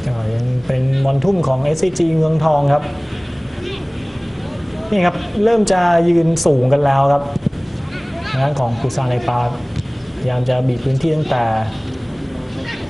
ก็ยังเป็นบอลทุ่มของ SCG เมืองทองครับ นี่ครับ เริ่มจะยืนสูงกันแล้วครับทางด้านของปูซานในปาร์คพยายามจะบีบพื้นที่ตั้งแต่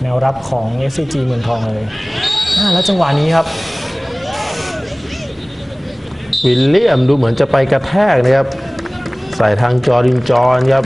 แนวรับของ SCG เมืองทองเลยอ่าแล้วจังหวะนี้ครับ วิลเลียมดูเหมือนจะไปกระแทกนะครับ ใส่ทางจอรินจอนครับ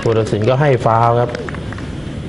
ผู้ตัดสินก็ให้ฟาวล์ครับ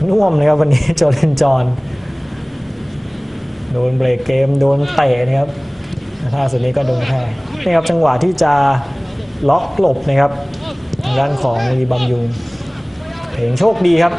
น่วมเลยครับวันนี้โจเลนจอนโดนเบรกเกมโดนเตะนะครับถ้าสุดนี้ก็โดนแพ้นี่ครับจังหวะที่จะล็อกหลบนะครับทางด้านของลีบัมยุงเพลงโชคดีครับ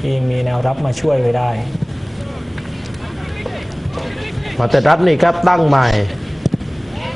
ที่มีแนวรับมาช่วยไว้ได้ มาเตรับนี่ครับตั้งใหม่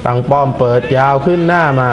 ตั้งป้อมเปิดยาวขึ้นหน้ามา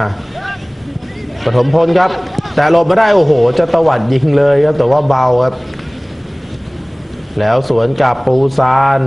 ปฐมพลครับ แต่หลบมาได้โอ้โห จะตวัดยิงเลยครับ แต่ว่าเบาครับ แล้วสวนกับปูซาน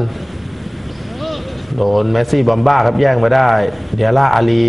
โดนเมสซี่บอมบ้าครับแย่งมาได้ เดียร่าอาลี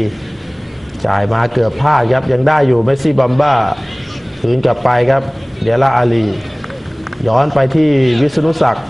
จ่ายมาเกือบพลาดครับ ยังได้อยู่เมสซี่บอมบ้าคืนกลับไปครับ เดียร่าอาลี ย้อนไปที่วิษณุศักดิ์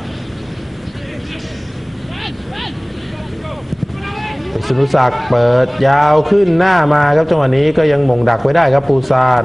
วิษณุศักดิ์เปิดยาวขึ้นหน้ามาครับจังหวะนี้ก็ยังหมงดักไว้ได้ครับปูซาน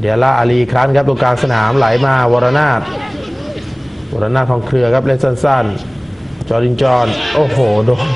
เดี๋ยวละอาลีครั้นครับตรงกลางสนามไหลมาวรนาถวรนาถทองเครือครับเล่นสั้นๆ จอรินจอนโอ้โหโดน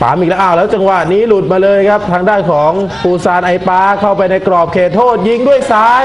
ปามอีกแล้วอ้าวแล้วจังหวะนี้หลุดมาเลยครับ ทางด้านของปูซานไอปาเข้าไปในกรอบเขตโทษยิงด้วยซ้าย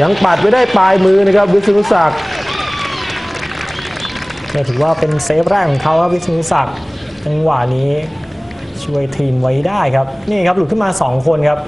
ยังปัดไว้ได้ปลายมือนะครับ วิษณุศักดิ์ถือว่าเป็นเซฟแรกของเขาครับวิศนุศักดิ์จังหวะนี้ช่วยทีมไว้ได้ครับ นี่ครับหลุดขึ้นมา 2 คนครับ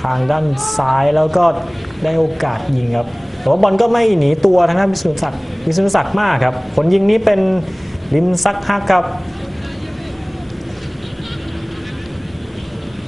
ทางด้านซ้ายแล้วก็ได้โอกาสยิงครับแต่ว่าบอลก็ไม่หนีตัวทางด้านวิศนุศักดิ์วิศนุศักดิ์มากครับผลยิงนี้เป็นลิมซักฮักครับ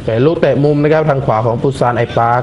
เป็นลูกเตะมุมนะครับทางขวาของปูซานไอปาร์ค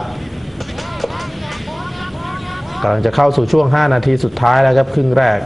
กำลังจะเข้าสู่ช่วง 5 นาทีสุดท้ายแล้วครับครึ่งแรก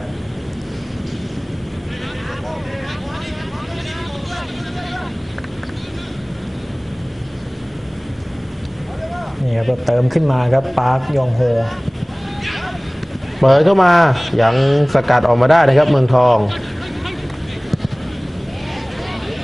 นี่ครับเติมขึ้นมาครับปาร์คยองโฮเปิดเข้ามายังสกัดออกมาได้นะครับเมืองทอง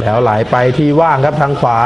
แล้วไหลไปที่ว่างครับทางขวา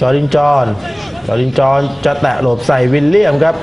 จอรินจอนจอรินจอนจะแตะหลบใส่วิลเลียมครับ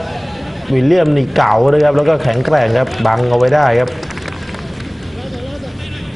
วิลเลียมนี่เก๋านะครับ แล้วก็แข็งแกร่งครับบังเอาไว้ได้ครับ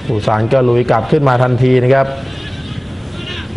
ปูซานก็ลุยกลับขึ้นมาทันทีนะครับ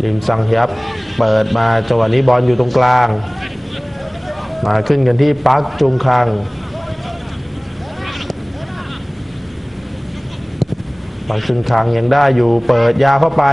ริมซังยับ เปิดมาจังหวะนี้บอลอยู่ตรงกลาง มาขึ้นกันที่ปักจุงคังบางชุนคังยังได้อยู่เปิดยาเข้าไป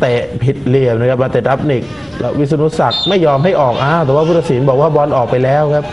เตะผิดเหลี่ยมนะครับมาเตะอัพนิกแล้ววิษณุศักดิ์ไม่ยอมให้ออกอ้าวแต่ว่าพุทธศิลป์บอกว่าบอลออกไปแล้วครับ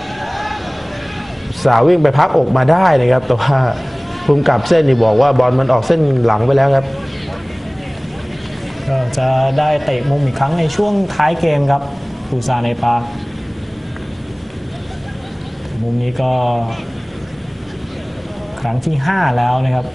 สาววิ่งไปพักอกมาได้นะครับ แต่ว่าภูมิกับเส้นนี่บอกว่าบอลมันออกเส้นหลังไปแล้วครับก็จะได้เตะมุมอีกครั้งในช่วงท้ายเกมครับปูซาในปาร์ มุมนี้ก็ ครั้งที่ 5 แล้วนะครับ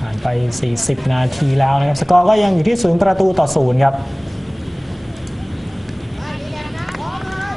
ผ่านไป 40 นาทีแล้วนะครับ สกอร์ก็ยังอยู่ที่ศูนย์ประตูต่อศูนย์ครับ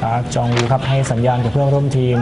ปาร์คจองวูครับให้สัญญาณกับเพื่อนร่วมทีม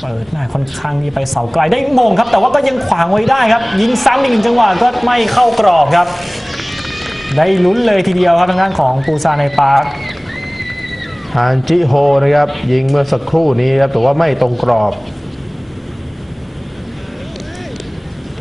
เปิดหน้าค่อนข้างที่ไปเสาไกลได้มงครับ แต่ว่าก็ยังขวางไว้ได้ครับ ยิงซ้ำอีกหนึ่งจังหวะก็ไม่เข้ากรอบครับ ได้ลุ้นเลยทีเดียวครับทางด้านของปูซานในปาร์คฮานจิโฮนะครับยิงเมื่อสักครู่นี้ครับแต่ว่าไม่ตรงกรอบ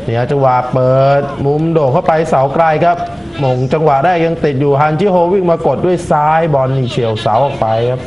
เนี่ยจังหวะเปิดมุมโด่งเข้าไปเสาไกลครับหมงจังหวะแรกยังติดอยู่ฮันจิโฮวิ่งมากดด้วยซ้ายบอลนี่เฉียวเสาออกไปครับ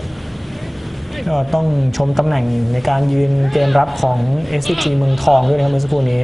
ก็ต้องชมตำแหน่งในการยืนเกมรับของ s c g เมืองทองด้วยนะครับเมื่อสักครู่นี้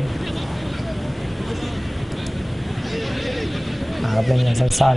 อ่า ครับเล่นกันสั้น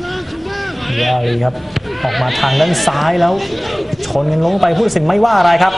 ๆยาลีครับออกมาทางด้านซ้ายแล้ว ชนกันลงไปผู้ตัดสินไม่ว่าอะไรครับ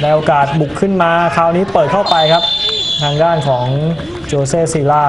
ได้โอกาสบุกขึ้นมาคราวนี้เปิดเข้าไปครับ ทางด้านของโจเซซิล่า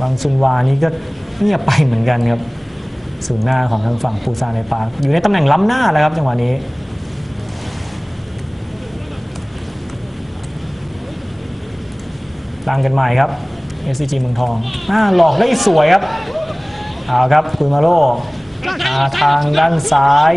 บางซุนวานี่ก็เงียบไปเหมือนกันครับศูนย์หน้าของทางฝั่งปูซานในปาร์คอยู่ในตำแหน่งล้ำหน้าแล้วครับจังหวะนี้ ตั้งกันใหม่ครับ SCG เมืองทองอ่าหลอกได้สวยครับเอาครับคุยมาโลมาทางด้านซ้าย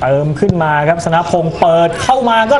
เติมขึ้นมาครับสนพงเปิดเข้ามาก็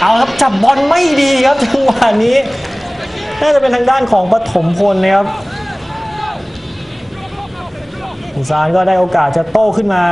เอาครับจับบอลไม่ดีครับจังหวะนี้น่าจะเป็นทางด้านของปฐมพลนะครับอุซานก็ได้โอกาสจะโต้ขึ้นมา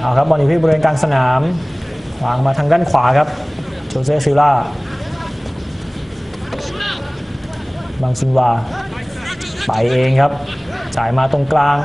เอาครับบอลอยู่ที่บริเวณกลางสนามวางมาทางด้านขวาครับโจเซ่ซิล่า บางซินวา ไปเองครับ จ่ายมาตรงกลาง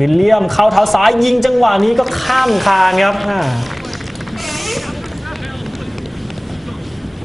วิลเลียมเข้าเท้าซ้ายยิงจังหวะนี้ก็ข้ามคานครับอ่า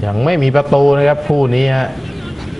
ยังไม่มีประตูนะครับคู่นี้ฮะ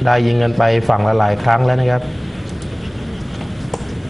ได้ยิงกันไปฝั่งละหลายครั้งแล้วนะครับ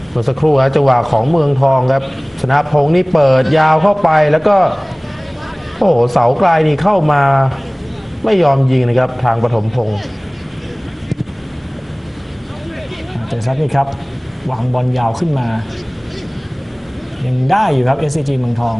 เมื่อสักครู่ฮะจังหวะของเมืองทองครับ ชนะพงษ์นี่เปิดยาวเข้าไปแล้วก็ โอ้โหเสาไกลนี่เข้ามา ไม่ยอมยิงนะครับ ทางปฐมพงษ์ แต่ซัดนี่ครับวางบอลยาวขึ้นมา ยังได้อยู่ครับ SCG เมืองทอง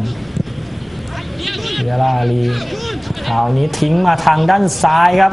เยลาลีคราวนี้ทิ้งมาทางด้านซ้ายครับ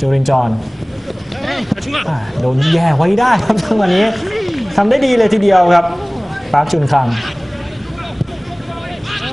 จูรินจอนอโดนแย่ไว้ได้ครับจังวะนี้ทำได้ดีเลยทีเดียวครับปาร์คจุนคัง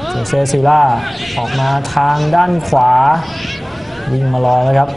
เจเซซิลล่าออกมาทางด้านขวาวิ่งมารอแล้วครับ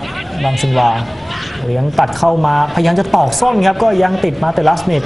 บางซินวา เลี้ยงตัดเข้ามาพยายามจะตอกส้นครับก็ยังติดมาแต่ลัสมิด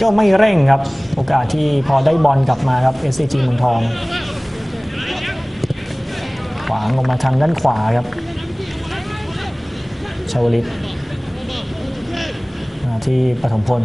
ก็ไม่เร่งครับ โอกาสที่พอได้บอลกลับมาครับ SCG เมืองทอง ขวางออกมาทางด้านขวาครับชาวลิตที่ปฐมพล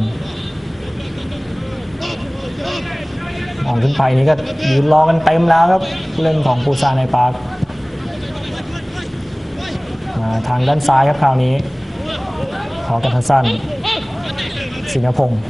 มองขึ้นไปนี่ก็ยืนรอกันเต็มแล้วครับ เล่นของปูซาในปาร์ค ทางด้านซ้ายครับคราวนี้ ขอกันทันสั้นสินพงศ์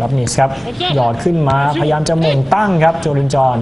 รับนิสครับ หยอดขึ้นมาพยายามจะหม่งตั้งครับ โจลินจอน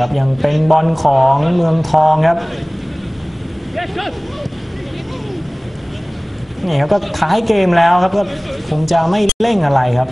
ครับยังเป็นบอลของเมืองทองครับนี่ครับก็ท้ายเกมแล้วครับก็คงจะไม่เร่งอะไรครับ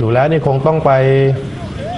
ดูแล้วนี่คงต้องไป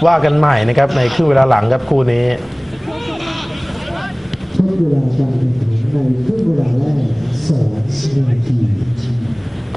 ว่ากันใหม่นะครับ ในครึ่งเวลาหลังครับคู่นี้ทดเวลาการแข่งขันในครึ่งเวลาแรกสองนาที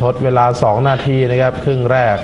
ทดเวลา 2 นาทีนะครับ ครึ่งแรก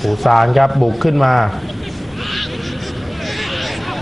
ปูซานครับบุกขึ้นมา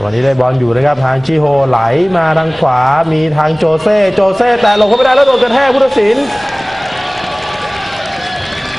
วันนี้ได้บอลอยู่นะครับทางชิโฮไหลมาทางขวามีทางโจเซ่ โจเซ่แต่หลงเข้าไม่ได้แล้วโดนกระแทกพุทธศิลป์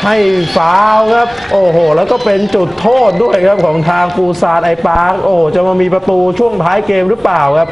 ให้ฟาวล์ครับ โอ้โห แล้วก็เป็นจุดโทษด้วยครับของทางปูซานไอปาร์คโอ้โหจะมามีประตูช่วงท้ายเกมหรือเปล่าครับ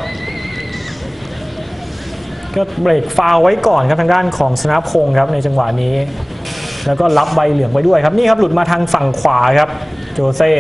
ก็เบรกฟาวล์ไว้ก่อนครับทางด้านของสนาพงศ์ครับในจังหวะนี้ แล้วก็รับใบเหลืองไปด้วยครับนี่ครับหลุดมาทางฝั่งขวาครับโจเซ่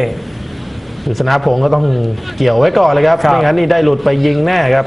คือสนาพงศ์ก็ต้องเกี่ยวไว้ก่อนเลยครับครับไม่งั้นนี่ได้หลุดไปยิงแน่ครับ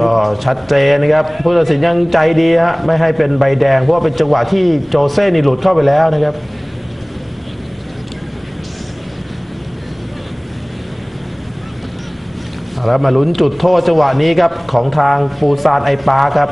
ก็ชัดเจนนะครับผู้ตัดสินยังใจดีฮะไม่ให้เป็นใบแดงเพราะว่าเป็นจังหวะที่โจเซ่นี่หลุดเข้าไปแล้วนะครับแล้วมาลุ้นจุดโทษจังหวะนี้ครับของทางปูซานไอปาครับ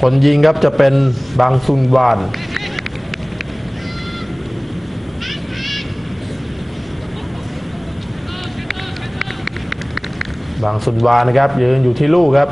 คนยิงครับจะเป็นบางซุนวาน บางสุนวานะครับ ยืนอยู่ที่ลูกครับ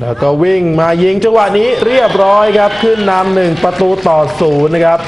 แล้วก็วิ่งมายิงจังหวะนี้เรียบร้อยครับ ขึ้นนำหนึ่งประตูต่อศูนย์นะครับ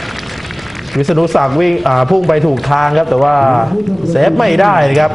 วิษณุศักดิ์วิ่งพุ่งไปถูกทางครับ แต่ว่าเซฟไม่ได้นะครับ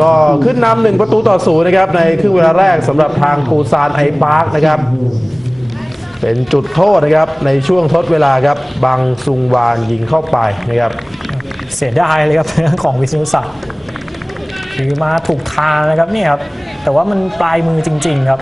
ก็ขึ้นนำหนึ่งประตูต่อศูนย์นะครับ ในครึ่งเวลาแรกสำหรับทางปูซานไอปาร์คนะครับ เป็นจุดโทษนะครับในช่วงทดเวลาครับบังซุงวานยิงเข้าไปนะครับเสียดายเลยครับทางด้านของวิศนุศักดิ์คือมาถูกทางนะครับเนี่ยครับแต่ว่ามันปลายมือจริง ๆครับ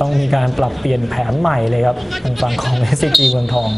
ต้องมีการปรับเปลี่ยนแผนใหม่เลยครับทางฝั่งของ SCG เมืองทอง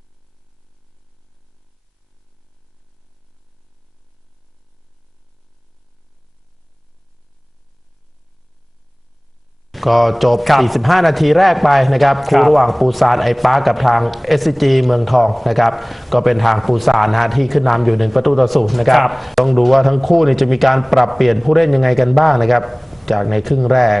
ก็จบ ครับ45 นาทีแรกไปนะครับครัคู่บระหว่างปูซานไอปาร์คกับทาง SCG เมืองทองนะครับ ก็เป็นทางปูซานนะฮะที่ขึ้นนำอยู่หนึ่งประตูต่อศูนย์นะครับ ครับ ต้องดูว่าทั้งคู่นี่จะมีการปรับเปลี่ยนผู้เล่นยังไงกันบ้างนะครับ จากในครึ่งแรก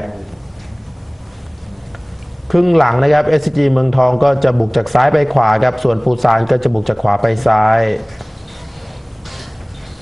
ครึ่งหลังนะครับ SCG เมืองทองก็จะบุกจากซ้ายไปขวาครับ ส่วนปูซานก็จะบุกจากขวาไปซ้าย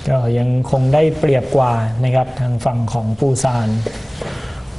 ก็ยังคงได้เปรียบกว่านะครับทางฝั่งของปูซาน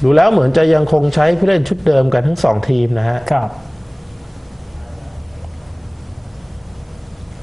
ดูแล้วเหมือนจะยังคงใช้ผู้เล่นชุดเดิมกันทั้งสองทีมนะฮะครับ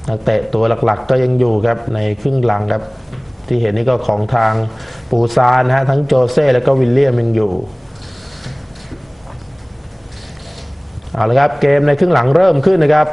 นักเตะตัวหลักๆ ก็ยังอยู่ครับในครึ่งหลังครับ ที่เห็นนี่ก็ของทางปูซานนะฮะทั้งโจเซ่แล้วก็วิลเลียมยังอยู่เอาละครับเกมในครึ่งหลังเริ่มขึ้นนะครับ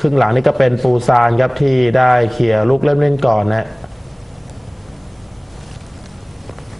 ครึ่งหลังนี่ก็เป็นปูซานครับที่ได้เขี่ยลูกเล่นเล่นก่อนนะ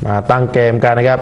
มาตั้งเกมกันนะครับ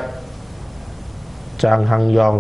จางฮังยอง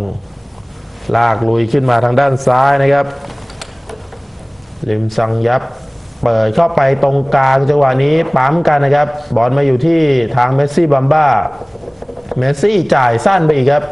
ลากลุยขึ้นมาทางด้านซ้ายนะครับ ลิมซังยับ เปิดเข้าไปตรงกลางจังหวะนี้ปั๊มกันนะครับ บอลมาอยู่ที่ทางเมสซี่บัมบ้า เมสซี่จ่ายสั้นไปอีกครับ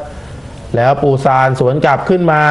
แล้วปูซานสวนกลับขึ้นมา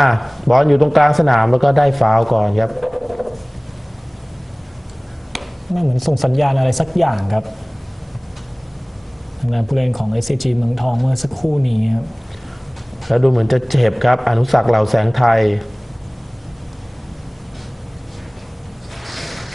บอลอยู่ตรงกลางสนามแล้วก็ได้ฟาวล์ก่อนครับไม่เหมือนส่งสัญญาณอะไรสักอย่างครับทางด้านผู้เล่นของ SCG เมืองทองเมื่อสักครู่นี้ครับ แล้วดูเหมือนจะเจ็บครับ อนุสักเหล่าแสงไทย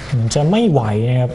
เหมือนจะไม่ไหวนะครับ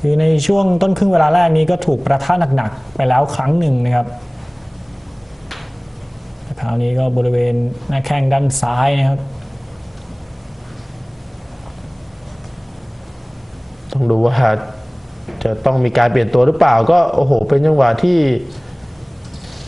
คือในช่วงต้นครึ่งเวลาแรกนี้ก็ถูกประท่าหนักๆไปแล้วครั้งหนึ่งนะครับแต่คราวนี้ก็บริเวณหน้าแข้งด้านซ้ายนะครับ ต้องดูว่าจะต้องมีการเปลี่ยนตัวหรือเปล่า ก็โอ้โห เป็นจังหวะที่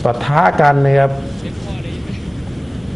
ปะทะกันนะครับ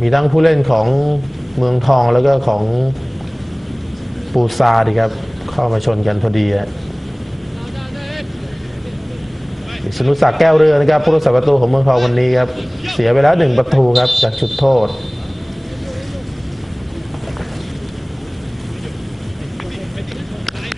มีทั้งผู้เล่นของเมืองทองแล้วก็ของปูซาดีครับ เข้ามาชนกันพอดีอะสนุศักแก้วเรือนะครับผู้รักษาประตูของเมืองทองวันนี้ครับ เสียไปแล้วหนึ่งประตูครับ จากจุดโทษ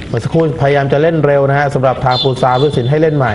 เมื่อสักครู่พยายามจะเล่นเร็วนะฮะสำหรับทางปูซาผู้ตัดสินให้เล่นใหม่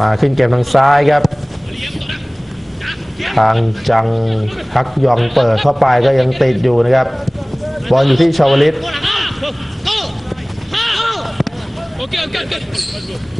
มาขึ้นเกมทางซ้ายครับ ทางจังฮักยองเปิดเข้าไปก็ยังติดอยู่นะครับ บอลอยู่ที่ชาวลิต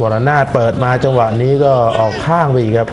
วรนาถเปิดมาจังหวะนี้ก็ออกข้างไปอีกครับ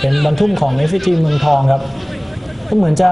เป็นบรรทุ่มของ SCG เมืองทองครับ ก็เหมือนจะ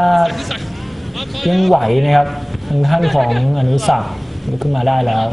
ยังไหวนะครับางท่านของอนุสักดิ์ลุกขึ้นมาได้แล้ว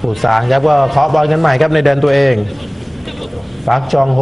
ปูซานครับก็เคาะบอลกันใหม่ครับในแดนตัวเองปาร์คจองโฮ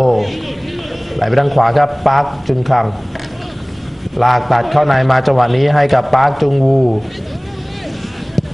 ไหลไปทางขวาครับปาร์คจุนคังลากตัดเข้าในมาจังหวะนี้ให้กับปาร์คจุงวู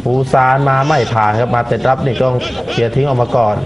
ปูซานมาไม่ผ่านครับมาเต็ดรับนี่ก็เคลียร์ทิ้งออกมาก่อน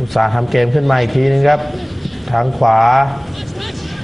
ปูซานทำเกมขึ้นมาอีกทีนึงครับ ทางขวา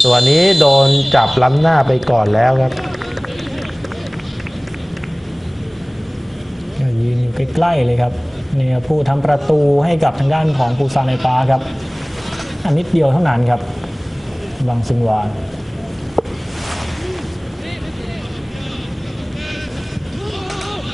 ตัวนี้โดนจับล้ำหน้าไปก่อนแล้วครับยืนอยู่ใกล้ๆเลยครับนี่ครับผู้ทำประตูให้กับทางด้านของปูซานในปาครับ อันนิดเดียวเท่านั้นครับบางซุนวาน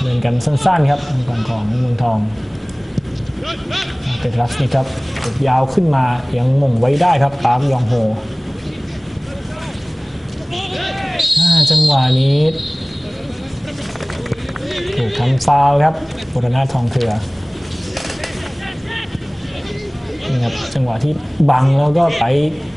เดินกันสั้นๆครับทางฝั่งของเมืองทอง เตดรัสนี่ครับยาวขึ้นมายังหม่งไว้ได้ครับปาร์คยองโฮจังหวะนี้ถูกทำฟาวครับบุรณาทองเครือนี่ครับจังหวะที่บังแล้วก็ไป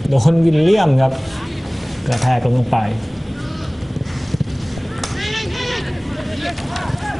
โดนวิลเลียมครับ กระแทกลงลงไป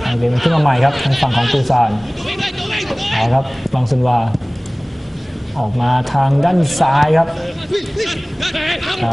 เอาเกมขึ้นมาใหม่ครับทางฝั่งของตูซานาครับบังซุนวา ออกมาทางด้านซ้ายครับ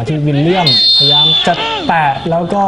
ที่วิลเลียมพยายามจะแตะแล้วก็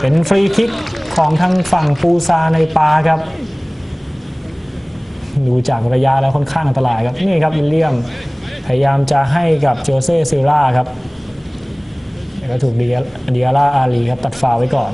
เป็นฟรีคิกของทางฝั่งปูซานไอปาร์คครับ ดูจากระยะแล้วค่อนข้างอันตรายครับ นี่ครับวิลเลียมพยายามจะให้กับโจเซ่ซิล่าครับแต่ก็ถูกเดียเดียร่าอาลีครับตัดฟาวล์ไว้ก่อน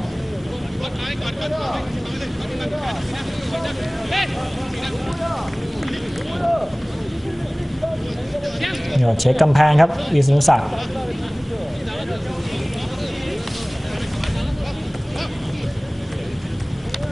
เดี๋ยวเช็คกำแพงครับวิศนุศักดิ์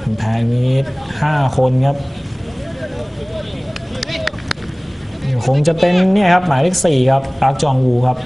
กำแพงนี้ห้าคนครับคงจะเป็นเนี่ยครับหมายเลขสี่ครับปาร์คจองวูครับ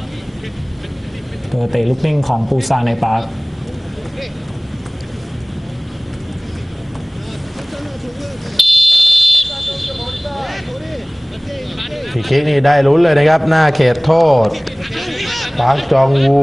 ตัวเตะลูกนิ่งของปูซานในปาร์ค ทีคิกนี่ได้ลุ้นเลยนะครับ หน้าเขตโทษปาร์คจองวู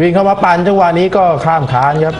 วิ่งเข้ามาปั่นจังหวะนี้ก็ข้ามคานครับ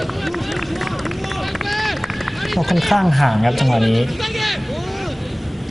ก็ค่อนข้างห่างครับจังหวะนี้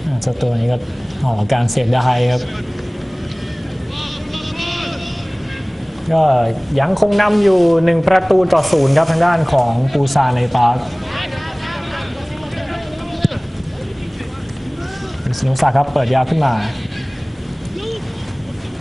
อาเจ้าตัวนี้ก็ออกอาการเสียดายครับ ก็ยังคงนำอยู่1ประตูต่อศูนย์ครับทางด้านของปูซานในปาร์ค วิษณุศักดิ์ครับเปิดยาวขึ้นมา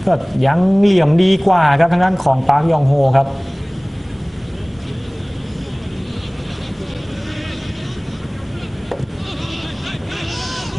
ก็ยังเหลี่ยมดีกว่าครับทางด้านของปาร์คยองโฮครับ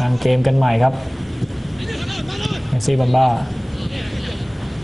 ทางเกมกันใหม่ครับเมซี่บัมบ้า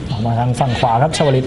ออกมาทางฝั่งขวาครับชวลิต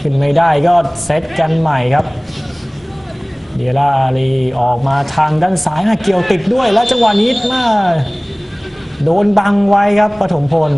ขึ้นไม่ได้ก็เซตกันใหม่ครับ เดียร่ารีออกมาทางด้านซ้ายนะเกี่ยวติดด้วย และจังหวะนี้มาโดนบังไว้ครับปฐมพล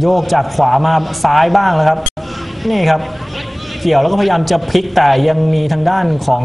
โยกจากขวามาซ้ายบ้างแล้วครับ นี่ครับ เกี่ยวแล้วก็พยายามจะพลิกแต่ยังมีทางด้านของ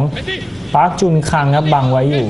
ปาร์คจุนคังครับบังไว้อยู่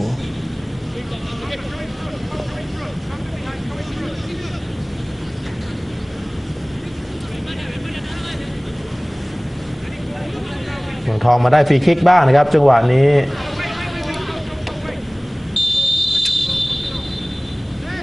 เมือง ทองมาได้ฟรีคิกบ้างนะครับ จังหวะนี้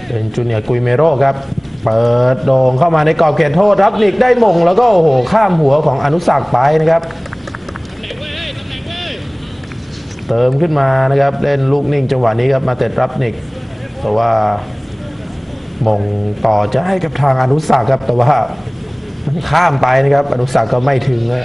เป็นจูเนียร์กุยเมโรครับ เปิดโด่งเข้ามาในกรอบเขตโทษรับนิกได้มง แล้วก็โอ้โหข้ามหัวของอนุสักไปนะครับ เติมขึ้นมานะครับเล่นลูกนิ่งจังหวะนี้ครับมาเตะรับนิกแต่ว่ามงต่อจะให้กับทางอนุสักครับแต่ว่ามันข้ามไปนะครับ อนุสักก็ไม่ถึงเลย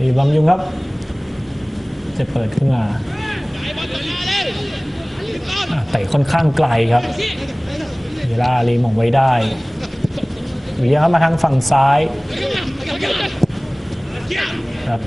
รีบำยุงครับ จะเปิดขึ้นมาอะเตะค่อนข้างไกลครับเวลารีมองไว้ได้วิยามาทางฝั่งซ้ายครับ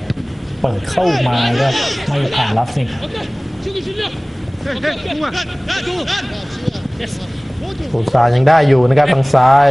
เปิดเข้ามาก็ไม่ผ่านรับสิปูซานยังได้อยู่นะครับทางซ้าย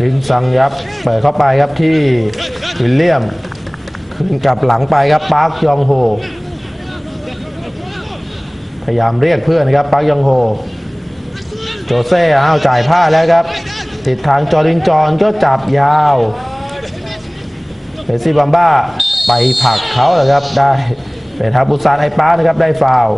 ลินซังยับ เปิดเข้าไปครับที่วิลเลียม ขึ้นกลับหลังไปครับปาร์คยองโฮ พยายามเรียกเพื่อนนะครับปาร์คยองโฮ โจเซ่อ้าวจ่ายผ้าแล้วครับ ติดทางจอรินจอนก็จับยาวเฟซี่บัมบ้าไปผลักเขาเลยครับได้เป็นทางปูซานไอปาร์คนะครับได้ฟาวล์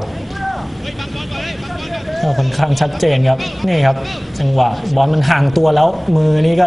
ค่อนข้างชัดเจนครับ นี่ครับ จังหวะบอลมันห่างตัวแล้วมือนี้ก็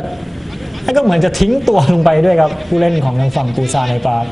ก็เหมือนจะทิ้งตัวลงไปด้วยครับ ผู้เล่นของทางฝั่งปูซานไอปาร์ค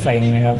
เองนะครับ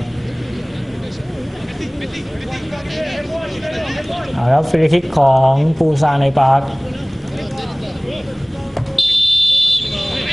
เอาครับฟรีคิกของปูซาในปาร์ค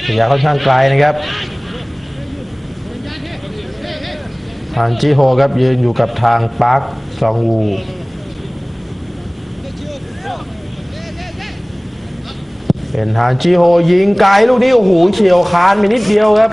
ระยะค่อนข้างไกลนะครับทางจิโฮครับยืนอยู่กับทางปาร์คซองวู เป็นทางจิโฮยิงไกลลูกนี้โอ้โหเฉียวคานไปนิดเดียวครับ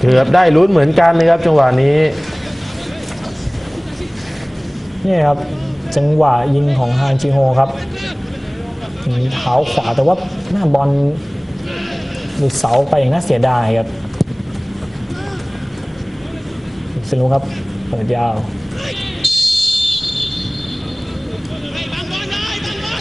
เกือบได้ลุ้นเหมือนกันนะครับจังหวะนี้นี่ครับจังหวะยิงของฮานจิโฮครับเท้าขวาแต่ว่าหน้าบอลหลุดเสาไปอย่างน่าเสียดายครับสนุกครับเปิดยาว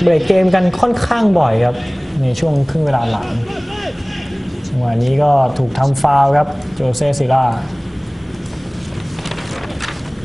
เบรกเกมกันค่อนข้างบ่อยครับ ในช่วงครึ่งเวลาหลังจังหวะนี้ก็ถูกทำฟาวครับ โจเซซิล่า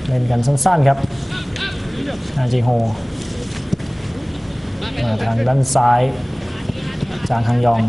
เล่นกันสั้นๆครับอาจิโฮมาทางด้านซ้าย จางฮังยอง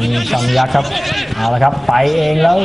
มีซัมยักษ์ครับ เอาละครับ ไปเองแล้ว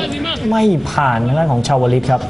ไม่ผ่านทางด้านของชาวลิตครับ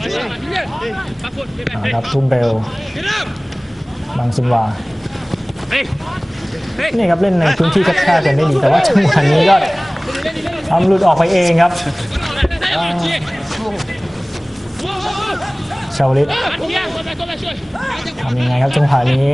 เอาละครับทุ่มเร็วบางซุนวานี่ครับเล่นในพื้นที่แคบๆกันได้ดี แต่ว่าจังหวะนี้ก็ทำหลุดออกไปเองครับชาวลิตทำยังไงครับจังหวะนี้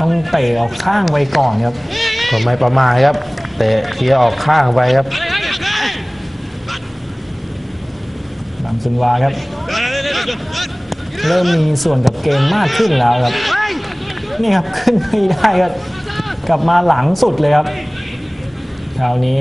ต้องเตะออกข้างไปก่อนครับก็ไม่ประมาทครับเตะเคลียร์ออกข้างไปครับบางซุนวาครับ เริ่มมีส่วนกับเกมมากขึ้นแล้วครับ นี่ครับขึ้นไม่ได้ครับกลับมาหลังสุดเลยครับคราวนี้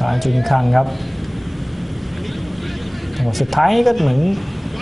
ทางจุนคังครับจังหวะสุดท้ายก็เหมือน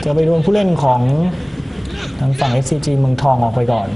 จะไปโดนผู้เล่นของทางฝั่ง FCG เมืองทองออกไปก่อน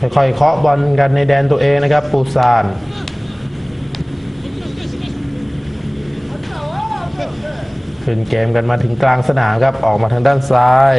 ค่อยๆเคาะบอลกันในแดนตัวเองนะครับปูซาน ขึ้นเกมกันมาถึงกลางสนามครับออกมาทางด้านซ้าย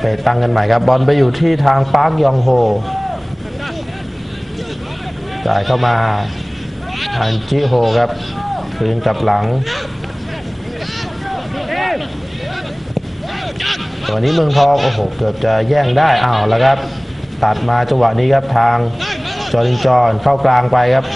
ไปตั้งกันใหม่ครับบอลไปอยู่ที่ทางปาร์คยองโฮจ่ายเข้ามาอันจิโฮครับคืนกลับหลังวันนี้เมืองทองโอ้โหเกือบจะแย่งได้อ้าวแล้วครับ ตัดมาจังหวะนี้ครับทางจอรินจอนเข้ากลางไปครับ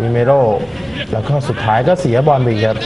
วิเมโรแล้วก็สุดท้ายก็เสียบอลไปครับ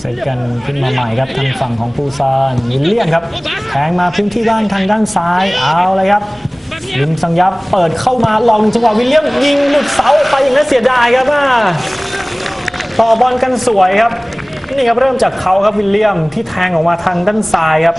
เซตกันขึ้นมาใหม่ครับทางฝั่งของปูซานวิลเลียมครับแทงมาพื้นที่ด้านทางด้านซ้ายเอาเลยครับลิมซังยับเปิดเข้ามาลองจังหวะวิลเลียมยิงหลุดเสาไปอย่างนั้นเสียดายครับต่อบอลกันสวยครับนี่ครับเริ่มจากเขาครับวิลเลียมที่แทงออกมาทางด้านซ้ายครับ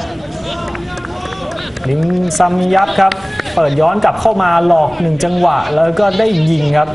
ลิมซัมยับครับ เปิดย้อนกลับเข้ามาหลอกหนึ่งจังหวะ แล้วก็ได้ยิงครับ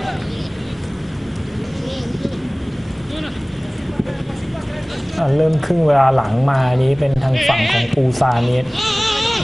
เริ่มครึ่งเวลาหลังมานี้เป็นทางฝั่งของปูซานนี้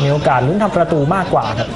มีโอกาสลุ้นทำประตูมากกว่าครับ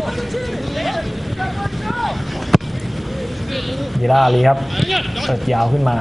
ยีราลีครับเปิดยาวขึ้นมา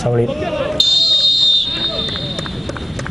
ชาวลิต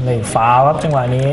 เลยฟาวล์ครับจังหวะนี้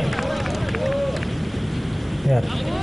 เนี่ย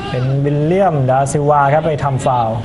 เป็นวิลเลียมดาซิวาครับไปทำฟาวล์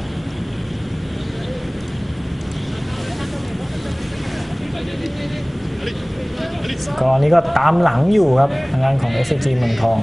ก็นี้ก็ตามหลังอยู่ครับทางด้านของ s c g เมืองทอง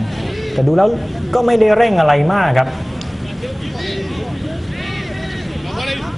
แต่ดูแล้วก็ไม่ได้เร่งอะไรมากครับ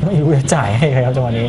ไม่รู้จะจ่ายให้ใครครับจังหวะนี้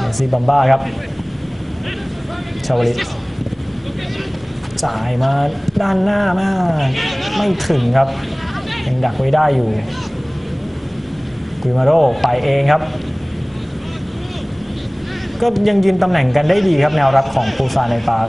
เมซี่บัมบ้าครับชาวลิต จ่ายมาด้านหน้ามาก ไม่ถึงครับ ยังดักไว้ได้อยู่กุยมาโร่ไปเองครับ ก็ยังยืนตำแหน่งกันได้ดีครับ แนวรับของปูซานในปาร์ค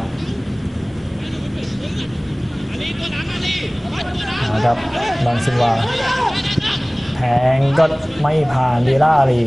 เอาครับบางซินวาแทงก็ไม่ผ่านเดล่ารี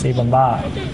ซีบัมบ้าอ่า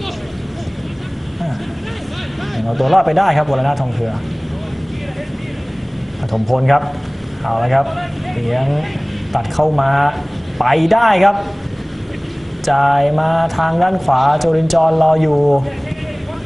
เอาตัวรอดไปได้ครับวรนาทองเถือปฐมพลครับเอาละครับเลี้ยงตัดเข้ามาไปได้ครับ จ่ายมาทางด้านขวาโจรินจอนรออยู่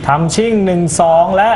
ทำชิ่ง 1-2 และ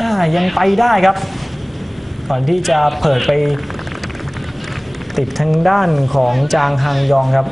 อ่ายังไปได้ครับ ก่อนที่จะเปิดไปติดทางด้านของจางฮังยองครับ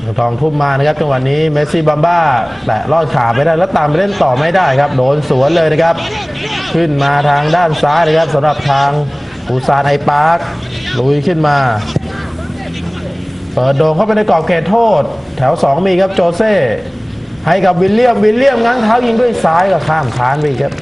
เมื องทองทุ่มมานะครับจังหวะนี้เมสซี่บัมบ้าแตะลอดขาไปได้แล้วตามไปเล่นต่อไม่ได้ครับ โดนสวนเลยนะครับ ขึ้นมาทางด้านซ้ายนะครับสำหรับทางปูซานไอปาร์คลุยขึ้นมาเปิดโด่งเข้าไปในกรอบเขตโทษ แถว 2 มีครับโจเซ่ให้กับวิลเลียมวิลเลียมง้างเท้ายิงด้วยซ้ายก็ข้ามคานไปครับ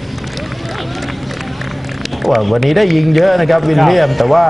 วันนี้ได้ยิงเยอะนะครับวิลเลียมแต่ว่า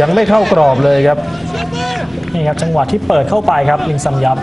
ยังไม่เข้ากรอบเลยครับ นี่ครับจังหวะที่เปิดเข้าไปครับลิงซัมยับ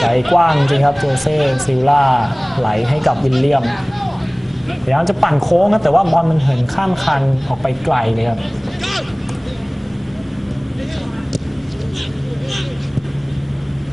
ใจกว้างจริงครับโจเซ่ซิลล่าไหลให้กับวิลเลียมพยายามจะปั่นโค้งครับแต่ว่าบอลมันเหินข้ามคันออกไปไกลเลยครับ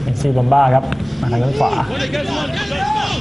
เป็นซีบัมบ้าครับมาทางด้านขวา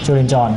จูรินจอน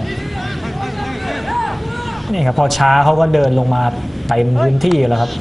นี่ครับพอช้าเขาก็เดินลงมาเต็มพื้นที่แล้วครับ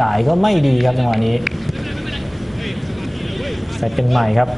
จ่ายก็ไม่ดีครับจังหวะนี้ ใส่เป็นใหม่ครับ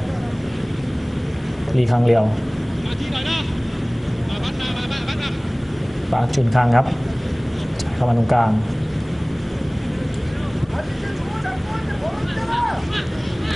ลีคังเลียวมาที่หน่อยนะมาพัดมามามาพัดมาปาร์คจุนคังครับจ่ายเข้ามาตรงกลาง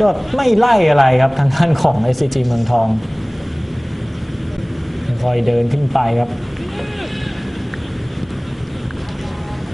ก็ไม่ไล่อะไรครับทางด้านของ SCG เมืองทองคอยเดินขึ้นไปครับ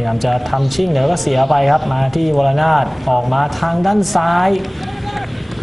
พยายามจะทำชิ่งเดี๋ยวก็เสียไปครับมาที่วรนาถออกมาทางด้านซ้าย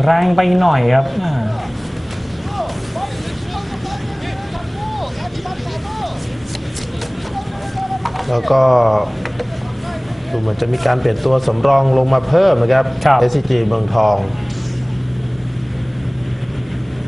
แรงไปหน่อยครับอ่าแล้วก็ดูเหมือนจะมีการเปลี่ยนตัวสำรองลงมาเพิ่มนะครับครับ SCG เมืองทอง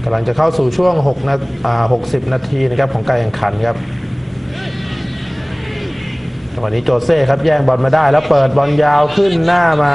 กำลังจะเข้าสู่ช่วง6นาอ่า60 นาทีนะครับของการแข่งขันครับ จังหวะนี้โจเซ่ครับแย่งบอลมาได้ แล้วเปิดบอลยาวขึ้นหน้ามา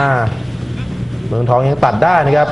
เมืองทองยังตัดได้นะครับ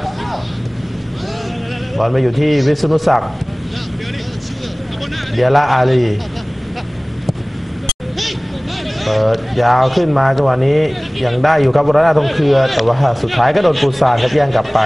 บอลมาอยู่ที่วิษณุศักดิ์เดียร่าอาลีเปิดยาวขึ้นมาจังหวะนี้ยังได้อยู่ครับวรนาทองเครือ แต่ว่าสุดท้ายก็โดนปูซานครับแย่งกลับไป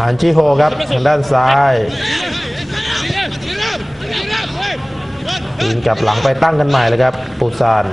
หานจิโฮครับทางด้านซ้าย ยิงกับหลังไปตั้งกันใหม่เลยครับปูซาน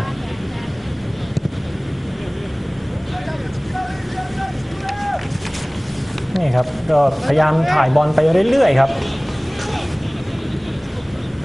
นี่ครับก็พยายามถ่ายบอลไปเรื่อยๆครับ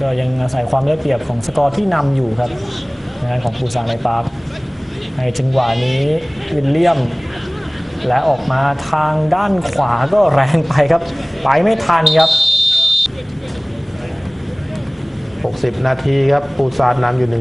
ก็ยังอาศัยความได้เปรียบของสกอร์ที่นำอยู่ครับงานของปูซานไลปาร์คในจังหวะนี้วิลเลียม และออกมาทางด้านขวาก็แรงไปครับ ไปไม่ทันครับ 60นาทีครับปูซานนำอยู่ 1-0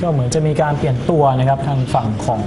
ก็เหมือนจะมีการเปลี่ยนตัวนะครับทางฝั่งของ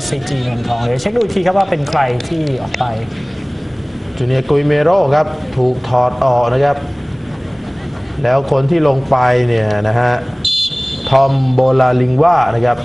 SCG เมืองทองเดี๋ยวเช็คดูอีกทีครับว่าเป็นใครที่ออกไป จูเนียร์กุยเมโรครับ ถูกถอดออกนะครับ แล้วคนที่ลงไปเนี่ยนะฮะ ทอมโบลาลิงวานะครับ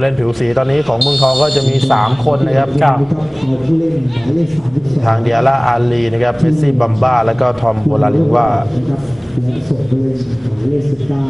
ผู้เล่นผิวสีตอนนี้ของเมืองทองก็จะมี 3 คนนะครับครับเอาผู้เล่นหมายเลขสามสิบสองทางเดียร่าอาลีนะครับเมสซี่บัมบ้า แล้วก็ทอมโบลาลิงวานะครับและส่งผู้เล่นหมายเลขสิบเก้า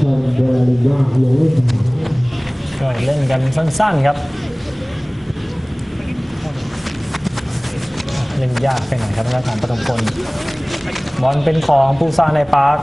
ทอมโบราลิว่าลงเล่นสนามก็เล่นกันสั้นๆครับ เล่นยากไปหน่อยครับทางด้านของปฐมพลบอลเป็นของปูซานในปาร์ค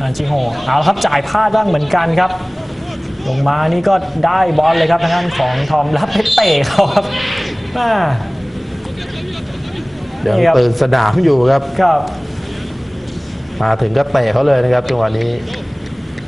อันจิโฮเอาละครับจ่ายพลาดบ้างเหมือนกันครับ ลงมานี่ก็ได้บอลเลยครับทางด้านของทอมรับไปเตะเขาครับอ่าเดี๋ยวนี่ครับตื่นสนามอยู่ครับก็มาถึงก็เตะเขาเลยนะครับจังหวะนี้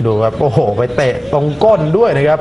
ดูครับโอ้โห ไปเตะตรงก้นด้วยนะครับ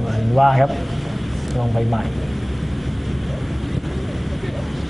เหมือนว่าครับ ลงไปใหม่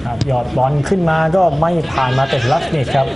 ครับหยอดบอลขึ้นมาก็ไม่ผ่านมาเตะลัสเนตครับ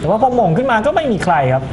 แต่ว่าพอหม่งขึ้นมาก็ไม่มีใครครับ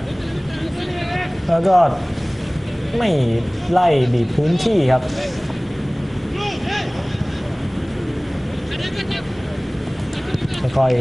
แล้วก็ไม่ไล่บีบพื้นที่ครับค่อย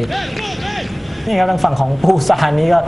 ๆนี่ครับทางฝั่งของปูซานนี้ก็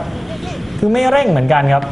คือไม่เร่งเหมือนกันครับ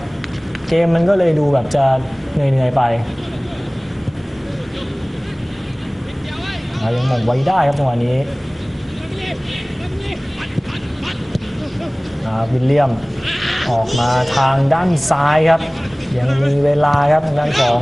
เกมมันก็เลยดูแบบจะเหนื่อยๆไปยังหม่งไว้ได้ครับจังหวะนี้ วิลเลียมออกมาทางด้านซ้ายครับ ยังมีเวลาครับทางด้านของ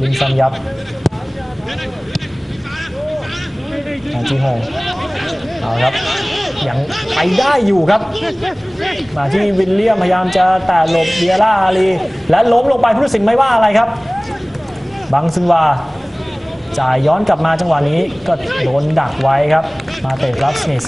ลินซันยับทางจีโฮเอาครับยังไปได้อยู่ครับ มาที่วิลเลียมพยายามจะแต่หลบเดียร่าอาลีและล้มลงไปผู้ตัดสินไม่ว่าอะไรครับ บังซึนวาจ่ายย้อนกลับมาจังหวะนี้ก็โดนดักไว้ครับ มาเตะรัสมิส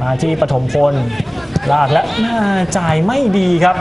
มาที่ปฐมพล ลากและน่าจ่ายไม่ดีครับ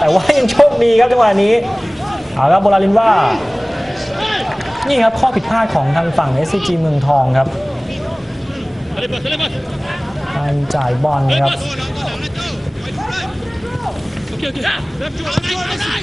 แต่ว่ายังโชคดีครับจังหวะนี้เอาครับโบราลินว่า นี่ครับข้อผิดพลาดของทางฝั่ง SCG เมืองทองครับการจ่ายบอลครับ passe Ok, ok. Lève-toi, lève-toi,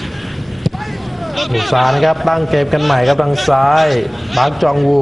บุษานะครับตั้งเกมกันใหม่ครับทางซ้ายบาร์กจองวู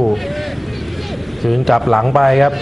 คืนกลับหลังไปครับ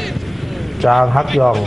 จางฮักยอง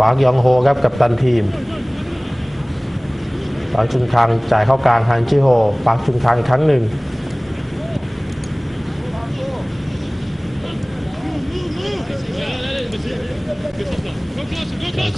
ปาร์กยองโฮครับกับตันทีมปาร์กชุนคังจ่ายเข้ากลางฮันจิโฮปาร์กชุนคังอีกครั้งหนึ่ง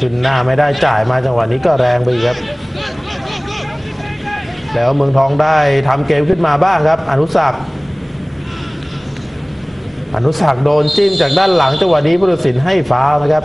ขึ้นหน้าไม่ได้จ่ายมาจังหวะนี้ก็แรงไปครับ แล้วเมืองทองได้ทำเกมขึ้นมาบ้างครับ อนุสักอนุสักโดนจิ้มจากด้านหลังจังหวะนี้ผู้ตัดสินให้ฟาวนะครับ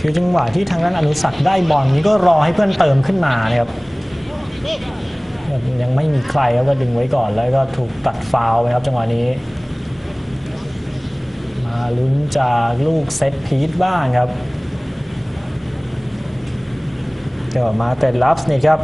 คือจังหวะที่ทางด้านอนุสักดิ์ได้บอลนี้ก็รอให้เพื่อนเติมขึ้นมานะครับยังไม่มีใครครับก็ดึงไว้ก่อนแล้วก็ถูกตัดฟาวไปครับจังหวะนี้ มาลุ้นจากลูกเซตพีทบ้างครับเดี๋ยวมาเต็ดลับส์นี่ครับ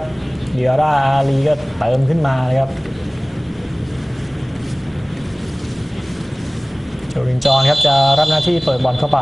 เดียร่าอาลีก็เติมขึ้นมาเลยครับโจรินจอนครับจะรับหน้าที่เปิดบอลเข้าไป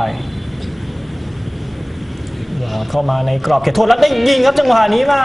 เข้ามาในกรอบเขตโทษแล้วได้ยิงครับจังหวะนี้มา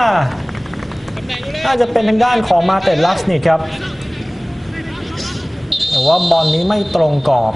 น่าจะเป็นทางด้านของมาเตลักษนิกครับ แต่ว่าบอลนี้ไม่ตรงกรอบ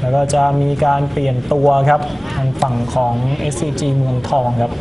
แล้วก็จะมีการเปลี่ยนตัวครับ ทางฝั่งของ SCG เมืองทองครับ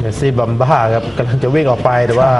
เมสซี่บัมบ้าครับกำลังจะวิ่งออกไปแต่ว่า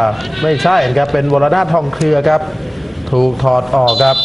ไม่ใช่ครับเป็นวรนาถทองเครือครับ ถูกถอดออกครับ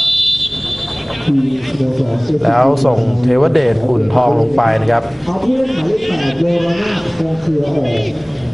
ทีมสโมสรเอฟซีแล้วส่งเทวเดชอุ่นทองลงไปนะครับเอาผู้เล่นหมายเลขแปดวรนาถทองเครือออก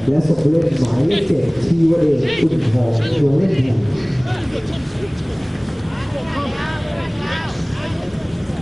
และส่งผู้เล่นหมายเลขเจ็ดเทวเดชอุ่นทองลงเล่นแทน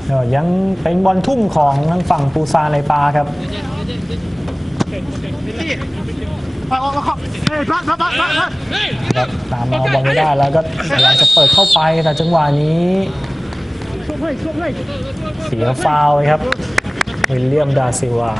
เออยังเป็นบอลทุ่มของทางฝั่งปูซานในปาครับ ครับตามเอาบอลไม่ได้แล้วก็พยายามจะเปิดเข้าไปแต่จังหวะนี้เสียฟาวเลยครับวิลเลียมดาซิวา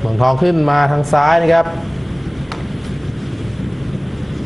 เมืองทองขึ้นมาทางซ้ายนะครับ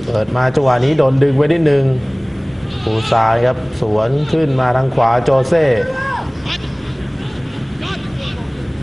เปิดมาจังหวะนี้โดนดึงไว้นิดนึงปูซานครับ สวนขึ้นมาทางขวาโจเซ่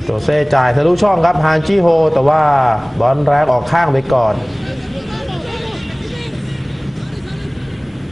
โจเซ่จ่ายทะลุช่องครับฮานจิโฮ แต่ว่าบอลแรงออกข้างไปก่อน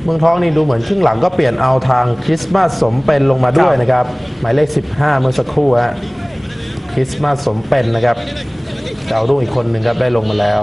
เมืองทองนี่ดูเหมือนครึ่งหลังก็เปลี่ยนเอาทางคริสต์มาสสมเป็นลงมาด้วยนะครับ หมายเลข 15 เมื่อสักครู่ฮะคริสต์มาสสมเป็นนะครับดาวรุ่งอีกคนหนึ่งครับได้ลงมาแล้ว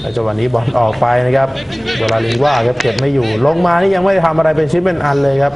แต่จังหวะนี้บอลออกไปนะครับเวลาลิงว่าครับเก็บไม่อยู่ ลงมานี่ยังไม่ได้ทำอะไรเป็นชิ้นเป็นอันเลยครับ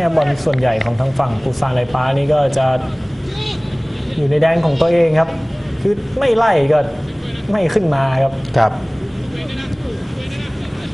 เนี่ยบอลส่วนใหญ่ของทางฝั่งปูซานไรปานี่ก็จะอยู่ในแดนของตัวเองครับ คือไม่ไล่ก็ไม่ขึ้นมาครับครับ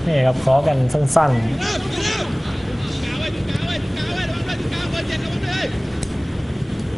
นี่ครับเคาะกันสั้นๆ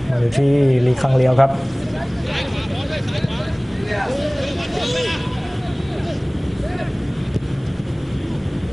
มาดูที่ลีคังเลียวครับ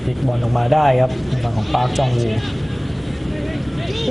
พลิกบอลออกมาได้ครับทางฝั่งของปาร์คจองวู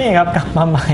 นี่ครับกลับมาใหม่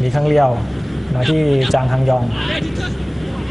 มีครั้งเดียวมาที่จางฮังยอง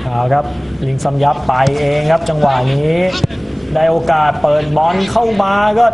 เอาครับลิงซัมยับไปเองครับจังหวะนี้ ได้โอกาสเปิดบอลเข้ามาก็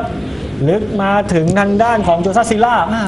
ลึกมาถึงทางด้านของโจซัสซิล่าอ่า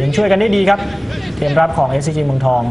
ยังช่วยกันได้ดีครับเกมรับของ SCG เมืองทอง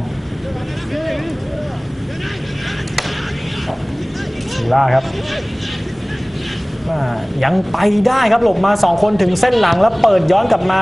ซิล่าครับ ยังไปได้ครับหลบมา 2 คนถึงเส้นหลังแล้วเปิดย้อนกลับมา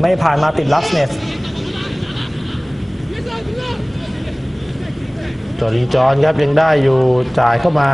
ไม่ผ่านมาติดลัฟเนสจอริงจอนครับยังได้อยู่จ่ายเข้ามา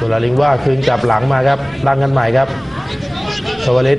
ตัวลาลิงว่าคืนกลับหลังมาครับตั้งกันใหม่ครับชวลิต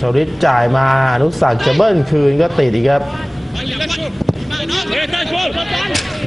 ชวลิตจ่ายมาอนุสักจะเบิ้ลคืนก็ติดอีกครับ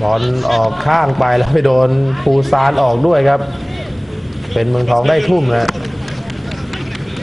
บอลออกข้างไปแล้วไปโดนปูซานออกด้วยครับ เป็นเมืองทองได้ทุ่มนะ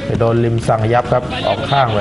ไปโดนริมสั่งยับครับออกข้างไป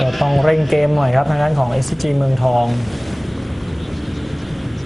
ก็ต้องเร่งเกมหน่อยครับทางด้านของ SCG เมืองทอง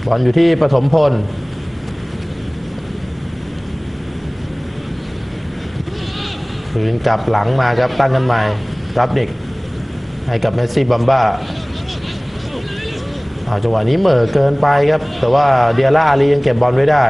บอลอยู่ที่ปฐมพลคืนกลับหลังมาครับตั้งกันใหม่ รับเด็กให้กับเมสซี่บัมบ้า เอาจังหวะนี้เหม่อเกินไปครับ แต่ว่าเดียร่าอาลียังเก็บบอลไว้ได้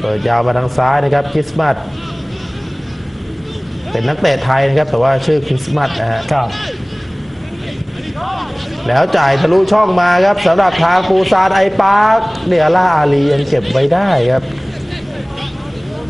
เปิดยาวมาทางซ้ายนะครับคริสต์มาสเป็นนักเตะไทยนะครับ แต่ว่าชื่อคริสต์มาสนะฮะครับแล้วจ่ายทะลุช่องมาครับสำหรับทางปูซานไอปาร์คเดียร่าอาลียังเก็บไว้ได้ครับ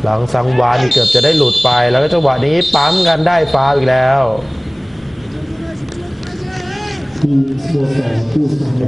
หลังสังวานนี่เกือบจะได้หลุดไปแล้วก็จังหวะนี้ปั๊มกันได้ฟาวล์อีกแล้วที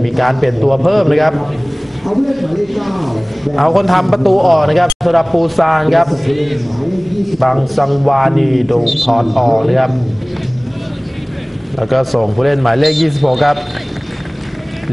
มีการเปลี่ยนตัวเพิ่มนะครับ เอาคนทำประตูออกนะครับสำหรับปูซานครับ บางสังวานีโดนถอดออกนะครับ แล้วก็ส่งผู้เล่นหมายเลข 26 ครับ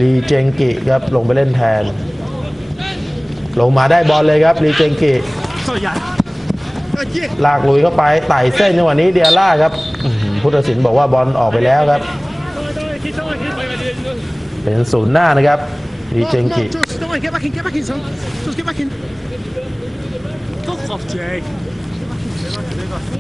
ลีเจงกิครับลงไปเล่นแทน ลงมาได้บอลเลยครับ ลีเจงกิลากลุยเข้าไปไต่เส้นจังหวะนี้เดียร่าครับอื้อหือผู้ตัดสินบอกว่าบอลออกไปแล้วครับ เป็นศูนย์หน้านะครับลีเจงกิ Just, don't worry, get back in, get back in, son. Just get back in. Fuck off, Jake.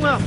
Well.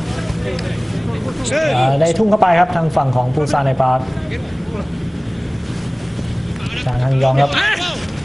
เอ่อได้ทุ่งเข้าไปครับทางฝั่งของปูซานในปาร์คจางทางยองครับ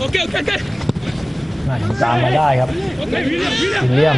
Okay, okay, okay. มาตามมาได้ครับ Okay, William, William. วิลเลียม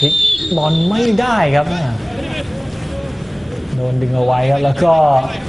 พลิกบอลไม่ได้ครับอ่าโดนดึงเอาไว้ครับแล้วก็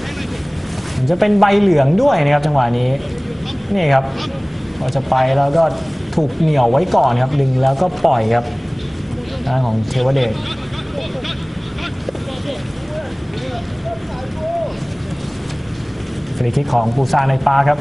เห มือนจะเป็นใบเหลืองด้วยนะครับจังหวะนี้นี่ครับพอจะไปแล้วก็ถูกเหนี่ยวไว้ก่อนครับดึงแล้วก็ปล่อยครับทางของเทวเดชฟรีคิกของปูซาในปาครับ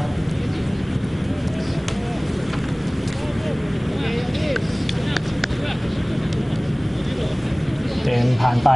เกมผ่านไป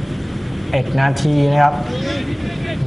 71 นาทีนะครับ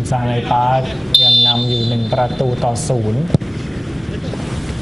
ซานไนปาร์คยังนำอยู่1ประตูต่อศูนย์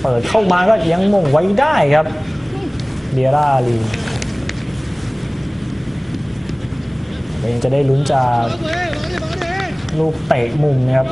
เปิดเข้ามาก็ยังมงไว้ได้ครับเดียร่าลีเองจะได้ลุ้นจากลูกเตะมุมนะครับ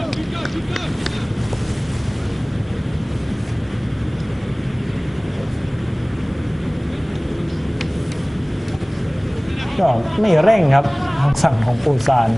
ก็ไม่เร่งครับทางสั่งของปูซาน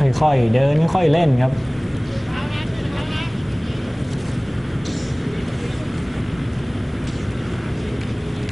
ค่อยๆเดินค่อยๆเล่นครับ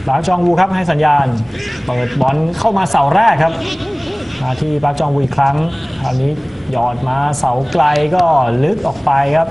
ปาร์คจองวูครับให้สัญญาณ เปิดบอลเข้ามาเสาแรกครับ มาที่ปาร์คจองวูอีกครั้งคราวนี้หยอดมาเสาไกลก็ลึกออกไปครับ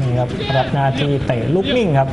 นี่ครับรับหน้าที่เตะลูกนิ่งครับ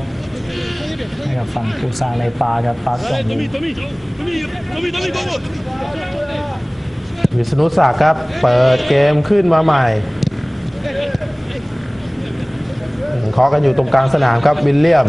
ให้กับฝั่งปูซาในปาครับปาร์คจองวู วิษณุศักดิ์ครับ เปิดเกมขึ้นมาใหม่เคาะกันอยู่ตรงกลางสนามครับวิลเลียม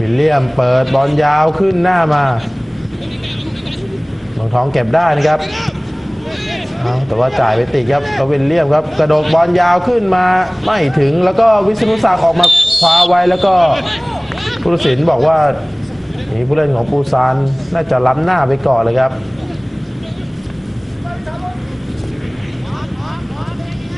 วิลเลียมเปิดบอลยาวขึ้นหน้ามาเมืองทองเก็บได้นะครับแต่ว่าจ่ายไปติดครับแล้ววิลเลียมครับ กระโดดบอลยาวขึ้นมาไม่ถึงแล้วก็วิษณุศักดิ์ออกมาคว้าไว้แล้วก็ ผู้ตัดสินบอกว่านี่ผู้เล่นของปูซานน่าจะล้ำหน้าไปก่อนเลยครับ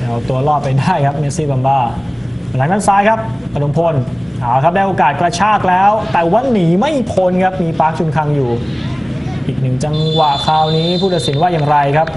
เอาตัวรอดไปได้ครับเมสซี่บัมบ้าหลังด้านซ้ายครับปฐมพลเอาครับได้โอกาสกระชากแล้ว แต่ว่าหนีไม่พ้นครับมีปาร์คชุนคังอยู่ อีกหนึ่งจังหวะคราวนี้ผู้ตัดสินว่าอย่างไรครับ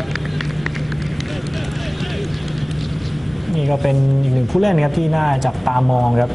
นี่ก็เป็นอีกหนึ่งผู้เล่นครับที่น่าจับตามองครับ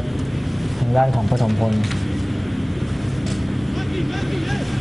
างด้านของปฐมพล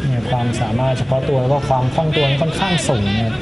เนี่ยความสามารถเฉพาะตัวแล้วก็ความคล่องตัวนี่ค่อนข้างสูงเนะครับ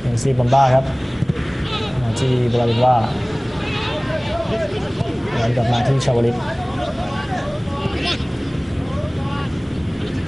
เอ็นซีบัมบ้าครับมาที่บราวินว่าย้อนกลับมาที่ชาวลิต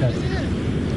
ครับ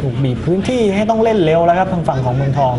ถูกบีบพื้นที่ให้ต้องเล่นเร็วแล้วครับทางฝั่งของเมืองทอง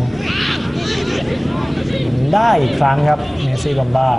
ได้อีกครั้งครับเมซี่บัมบ้า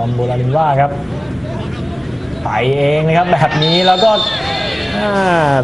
อมโบราลินว่าครับไปเองนะครับแบบนี้แล้วก็อ่า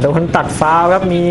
โดนตัดฟาวล์ครับมี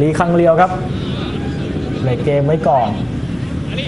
ลีคังเลียวครับเบรกเกมไว้ก่อนน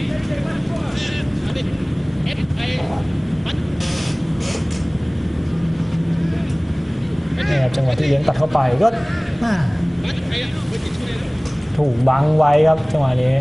ี่ครับจังหวะที่เลี้ยงตัดเข้าไปก็อ่าถูกบังไว้ครับจังหวะนี้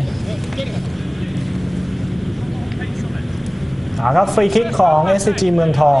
เอาครับฟรีคิกของ SCG เมืองทอง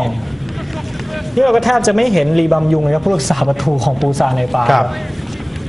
นี่เราก็แทบจะไม่เห็นรีบัมยุงเลยครับผู้รักษาประตูของปูซานในปาครับ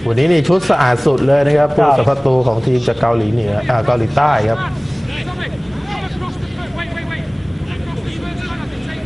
วันนี้นี่ชุดสะอาดสุดเลยนะครับครัผู้บสัประตูของทีมจากเกาหลีเหนืออ่าเกาหลีใต้ครับ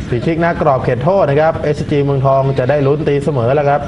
ฟรีคิกหน้ากรอบเขตโทษนะครับ SG เมืองทองจะได้ลุ้นตีเสมอแล้วครับ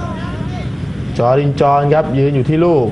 จอรินจอนครับยืนอยู่ที่ลูก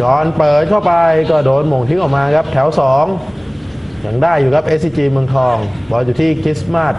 จอนเปิดเข้าไปก็โดนหม่งทิ้งออกมาครับ แถว 2 ยังได้อยู่ครับ SCG เมืองทอง บอลอยู่ที่คริสต์มาส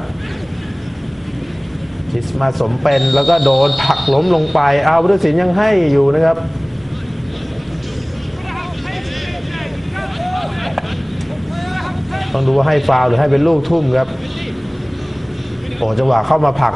คริสต์มาสสมเป็นแล้วก็โดนผลักล้มลงไป เอาพุทธศิลป์ยังให้อยู่นะครับต้องดูว่าให้ฟาวหรือให้เป็นลูกทุ่มครับโอ้จังหวะเข้ามาผลัก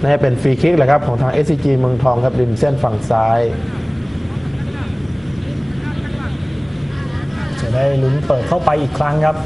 น่าจะเป็นฟรีคิกแหละครับ ของทาง SCG เมืองทองครับริมเส้นฝั่งซ้าย จะ ได้ลุ้นเปิดเข้าไปอีกครั้งครับ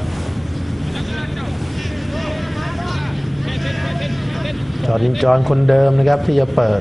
จอร์ดินจอนคนเดิมนะครับที่จะเปิด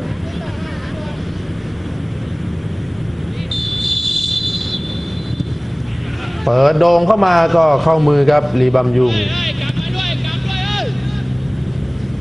เปิดโด่งเข้ามาก็เข้ามือครับรีบัมยุง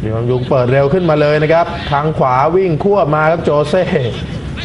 รีบัมยุงเปิดเร็วขึ้นมาเลยนะครับ ทางขวาวิ่งคั่วมาครับโจเซ่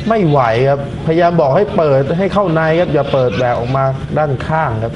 ไม่ไหวครับ พยายามบอกให้เปิดให้เข้าในครับ อย่าเปิดแบกออกมาด้านข้างครับ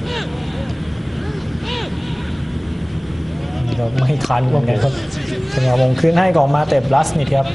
ก็ไม่คันเหมือนกันครับจังหวะมงขึ้นให้กองมาเตะบลัสนิดครับ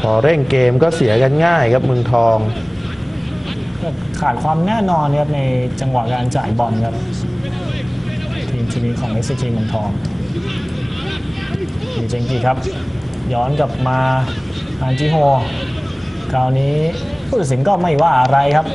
พอเร่งเกมก็เสียกันง่ายครับเมืองทองก็ขาดความแน่นอนครับในจังหวะการจ่ายบอลครับ ทีมชุดนี้ของ s c เมืองทองมีเจงกีครับ ย้อนกลับมาอันจิโฮ คราวนี้ผู้ตัดสินก็ไม่ว่าอะไรครับ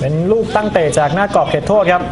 เป็นลูกตั้งเตะจากหน้ากรอบเขตโทษครับ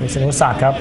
วิษณุศักดิ์ครับ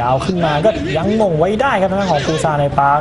ยาวขึ้นมาก็ยังมงไว้ได้ครับทางของปูซาในปาร์ค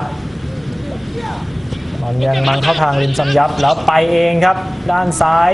อลยังมันเข้าทางริมซัมยับแล้วไปเองครับ ด้านซ้าย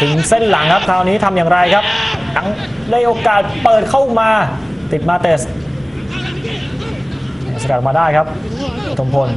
ถึงเส้นหลังครับคราวนี้ทำอย่างไรครับยังได้โอกาสเปิดเข้ามาติดมาเตสสกัดมาได้ครับทมพล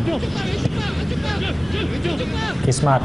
คริสต์มาส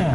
อ่า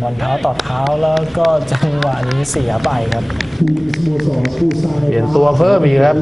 บอลเท้าต่อเท้าแล้วก็จังหวะนี้เสียไปครับทีมสโมสรปูซานเปลี่ยนตัวเพิ่มอีกครับ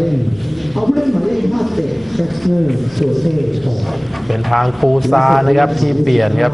เล่นเอาผู้เนอร์โซเซ่ออกเป็นทางปูซานะครับที่เปลี่ยนครับ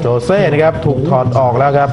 โจเซ่นะครับถูกถอดออกแล้วครับ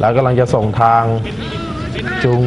แล้วกำลังจะส่งทางจุง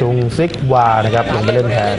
จุงซิกวานะครับลงไปเล่นแทน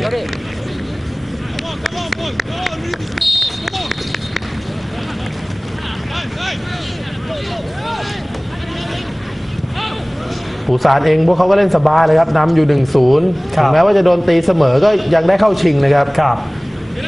ปูซานเองพวกเขาก็เล่นสบายเลยครับนำอยู่1-0ครับถึงแม้ว่าจะโดนตีเสมอก็ยังได้เข้าชิงนะครับครับ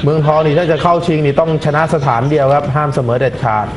เมืองทองนี่ถ้าจะเข้าชิงนี่ต้องชนะสถานเดียวครับ ห้ามเสมอเด็ดขาด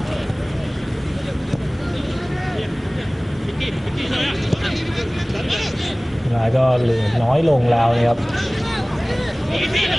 เวลาก็เหลือน้อยลงแล้วนะครับ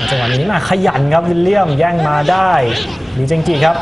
จังหวะนี้มาขยันครับวิลเลียมแย่งมาได้ดีเจงกีครับ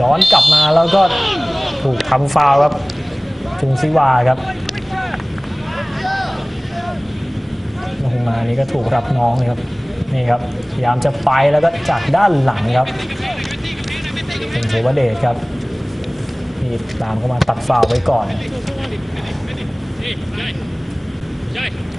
ย้อนกลับมาแล้วก็ถูกทำฟาวล์ครับจุงซิวาครับลง มานี่ก็ถูกรับน้องเลยครับนี่ครับพยายามจะไปแล้วก็จากด้านหลังครับเป็นเทวเดชครับนี่ตามเข้ามาตัดฟาวไว้ก่อน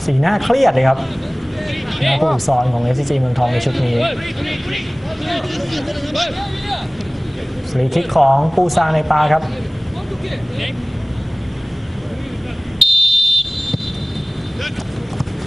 สีหน้าเครียดเลยครับหน้าผู้ฝึกสอนของ FCG เมืองทองในชุดนี้ฟรีคิกของปูซาในปาครับ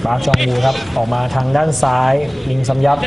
ปาร์คจองวูครับออกมาทางด้านซ้ายยิงสำยับ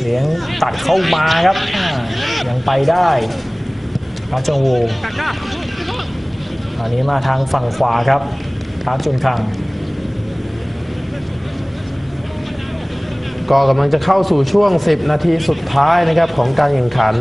เลี้ยงตัดเข้ามาครับยังไปได้ปาร์คจองวูอันนี้มาทางฝั่งขวาครับปาร์คจุนคังก็กำลังจะเข้าสู่ช่วง 10 นาทีสุดท้ายนะครับของการแข่งขัน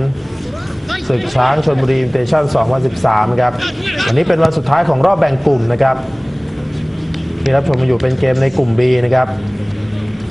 ศึกช้างชลบุรี Invitation 2013 ครับ วันนี้เป็นวันสุดท้ายของรอบแบ่งกลุ่มนะครับ ที่รับชมมาอยู่เป็นเกมในกลุ่ม B นะครับ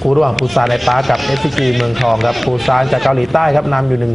คู่ระหว่างปูซานไอปาร์คกับ SCG เมืองทองครับปูซานจากเกาหลีใต้ครับนำอยู่ 1-0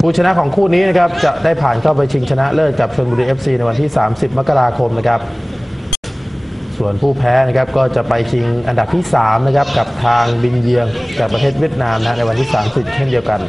ผู้ชนะของคู่นี้นะครับจะได้ผ่านเข้าไปชิงชนะเลิศกับชนบุรี FC ในวันที่ 30 มกราคมนะครับ ส่วนผู้แพ้นะครับก็จะไปชิงอันดับที่ 3 นะครับ กับทางบินเยียงจากประเทศเวียดนามนะในวันที่ 30 เช่นเดียวกัน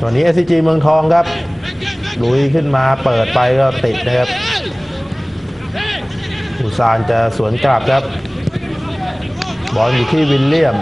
ส่วนนี้ SCG เมืองทองครับ ลุยขึ้นมาเปิดไปก็ติดนะครับอุซานจะสวนกลับครับ บอลอยู่ที่วิลเลียม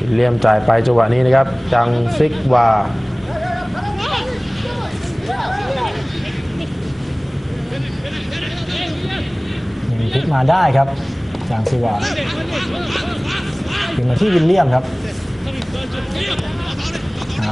วิลเลียมจ่ายไปจังหวะนี้นะครับ จังซิกวายังพลิกมาได้ครับจางซิวาขึ้นมาที่วิลเลียมครับ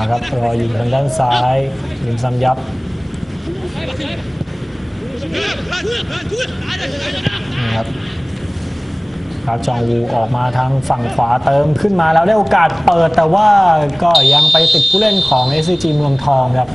าครับรออยู่ทางด้านซ้ายลิมซัมยับนี่ครับพาร์คจองวูออกมาทางฝั่งขวาเติมขึ้นมาแล้วได้โอกาสเปิดแต่ว่าก็ยังไปติดผู้เล่นของ SCG เมืองทองครับ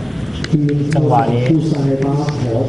จังหวะนี้ผู้ชายมา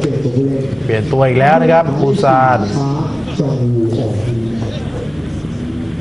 เปลี่ยนตัวเปลี่ยนตัวอีกแล้วนะครับปูซานฟ้าจองวูออกทีม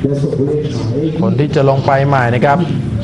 และส่งผู้เล่นหมายเลขคนที่จะลงไปใหม่นะครับ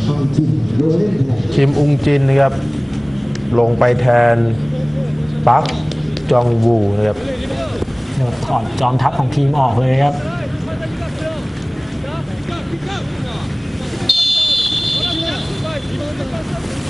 ทางทีมโดยเล่นแทนชิมอุงจินนะครับ ลงไปแทนปักจองวูนะครับเดี๋ยถอดจอมทัพของทีมออกเลยครับ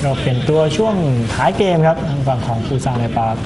ก็เปลี่ยนตัวช่วงท้ายเกมครับทางฝั่งของปูซานในปาร์ค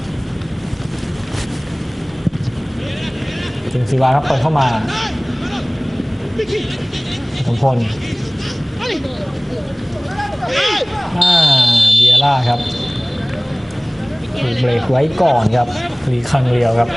จึงศิวาครับเปิดเข้ามาสมพล อ่าเดียร่าครับถูกเบรกไว้ก่อนครับลีคังเรียวครับ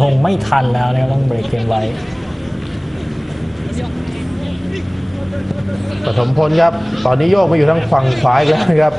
ลงไม่ทันแล้วนะครับต้องเบรกเกมไว้ปฐมพลครับ ตอนนี้โยกมาอยู่ทางฝั่งขวาอีกแล้วครับ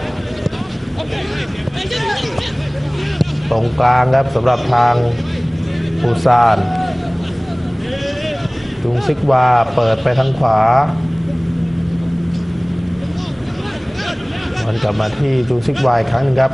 ตรงกลางครับสำหรับทางปูซานจุงซิกวาเปิดไปทางขวา มันกลับมาที่จุงซิกไวครั้งนึงครับ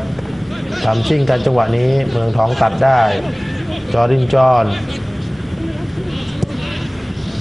ทำชิ่งกันจังหวะนี้เมืองทองตัดได้ จอรินจอน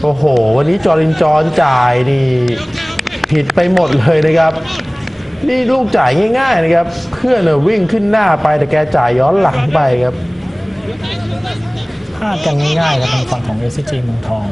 โอ้โห วันนี้จอรินจอนจ่ายนี่ผิดไปหมดเลยนะครับ นี่ลูกจ่ายง่าย ๆ นะครับ เพื่อนเน่วิ่งขึ้นหน้าไปแต่แกจ่ายย้อนหลังไปครับพลาดกันง่ายๆครับทางฝั่งของ SCG เมืองทอง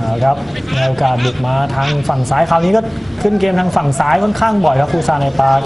เอาครับในโอกาสบุกมาทางฝั่งซ้ายคราวนี้ก็ขึ้นเกมทางฝั่งซ้ายค่อนข้างบ่อยครับคูซาในปาร์ค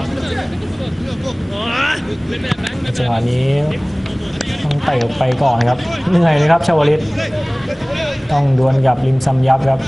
จังหวะนี้ต้องเตะออกไปก่อนครับเหนื่อยเลยครับชาวลิตต้องดวลกับริมซัมยับครับ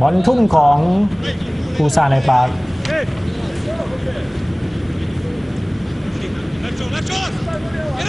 บอลทุ่มของคูซาในปาร์ค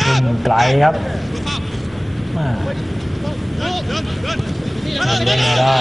ทุ่มไกลครับ มาได้ไม่ได้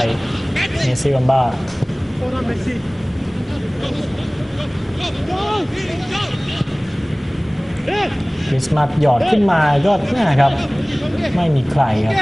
เมซี่บัมบ้า Hold on, Messi. คริสมัสหยอดขึ้นมาก็นะครับ ไม่มีใครครับ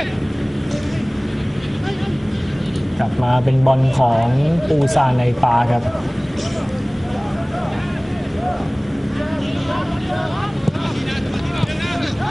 กลับมาเป็นบอลของปูซานในปาครับ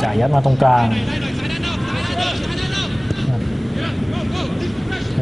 จ่ายยัดมาตรงกลาง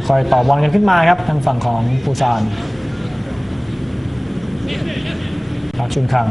คอยต่อบอลกันขึ้นมาครับทางฝั่งของปูซานพักชุนคัง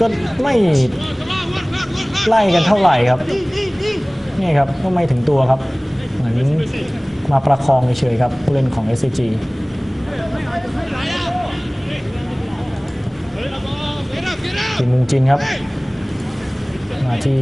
ก็ไม่ไล่กันเท่าไหร่ครับ นี่ครับก็ไม่ถึงตัวครับเหมือนมาประคองเฉยๆครับผู้เล่นของ SCG ทีมมุงจินครับ มาที่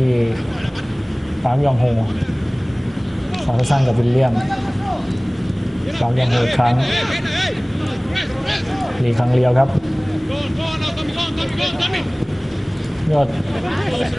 ปาร์คยองโฮขอสั้นๆกับวิลเลียมปาร์คยองโฮครั้งลีครั้งเดียวครับยอด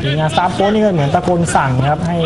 ทีมงานสตาร์โค้ชนี่ก็เหมือนตะโกนสั่งนะครับ ให้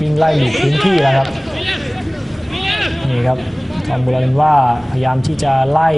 วิ่งไล่หลีกพื้นที่แล้วครับ นี่ครับทอมบูราเรนว่าพยายามที่จะไล่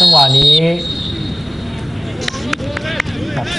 จังหวะนี้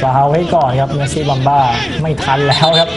ฟาวล์ไว้ก่อนครับเมสซี่บัมบ้าไม่ทันแล้วครับ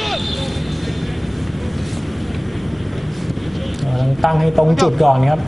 ตั้งให้ตรงจุดก่อนครับ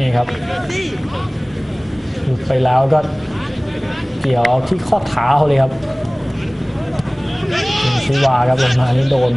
นี่ครับหยุดไปแล้วก็เกี่ยวเอาที่ข้อเท้าเลยครับชิวาครับลงมานี่โดน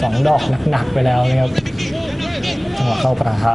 สองดอกหนักๆไปแล้วนะครับจังหวะเข้าประทะ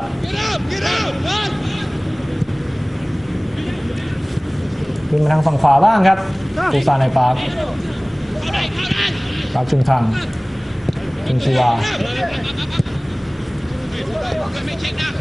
ขึ้นมาทางฝั่งขวาบ้างครับปูซานในปาร์คปาร์คจุนคังจุนชิวา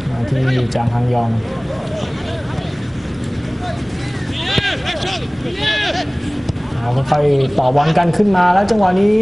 มาที่จางฮังยองเอาค่อยๆต่อบอลกันขึ้นมาแล้วจังหวะนี้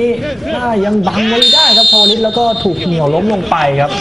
อ่ายังบังไว้ได้ครับโทลิสแล้วก็ถูกเหนี่ยวล้มลงไปครับ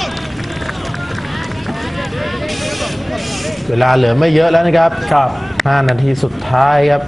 เวลาเหลือไม่เยอะแล้วนะครับครับ 5 นาทีสุดท้ายครับ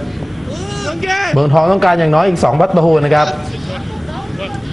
Don't get เมืองทองต้องการอย่างน้อยอีก 2 ประตูนะครับ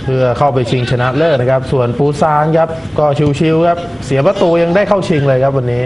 เพื่อเข้าไปชิงชนะเลิศนะครับ ส่วนปูซานครับ ก็ชิวๆครับ เสียประตูยังได้เข้าชิงเลยครับวันนี้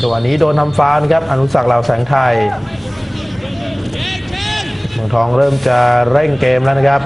จังหวะนี้โดนทำฟาวล์นะครับ อนุสักษ์เหล่าแสงไทยเมืองทองเริ่มจะเร่งเกมแล้วนะครับ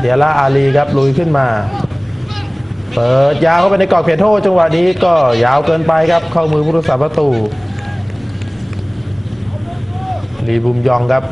เดียร่าอาลีครับลุยขึ้นมา เปิดยาวเข้าไปในกรอบเขตโทษจังหวะนี้ก็ยาวเกินไปครับ เข้ามือผู้รักษาประตูลีบุมยองครับ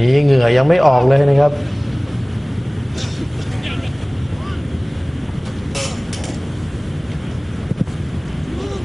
นี้เหงื่อยังไม่ออกเลยนะครับ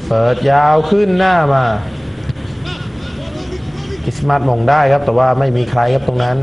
เปิดยาวขึ้นหน้ามา คริสต์มาสมองได้ครับ แต่ว่าไม่มีใครครับตรงนั้น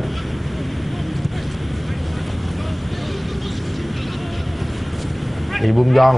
ลีบุมยอง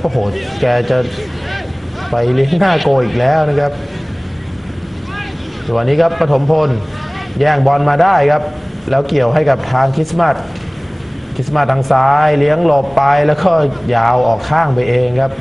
โอ้โหแกจะไปเลี้ยงหน้าโกลอีกแล้วนะครับส่วนนี้ครับปฐมพลแย่งบอลมาได้ครับ แล้วเกี่ยวให้กับทางคริสต์มาสคริสต์มาสทางซ้ายเลี้ยงหลบไปแล้วก็ยาวออกข้างไปเองครับ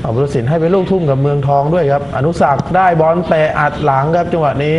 เอาบุรสินให้เป็นลูกทุ่มกับเมืองทองด้วยครับ อนุสักได้บอลเตะอัดหลังครับจังหวะนี้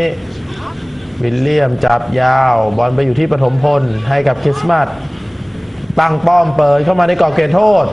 วิลเลียมจับยาว บอลไปอยู่ที่ปฐมพลให้กับคริสต์มาสตั้งป้อมเปิดเข้ามาในกรอบเขตโทษ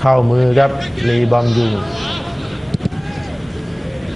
เข้ามือครับลีบอมยุง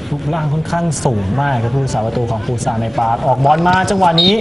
รูปร่างค่อนข้างสูงมากครับผู้สาประตูของปูซานในปาร์คออกบอลมาจังหวะนี้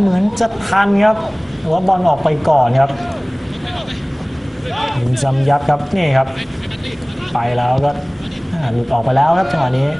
เหมือนจะทันครับว่าบอลออกไปก่อนครับยิงจำยับครับนี่ครับ ไปแล้วก็หลุดออกไปแล้วครับจังหวะนี้มา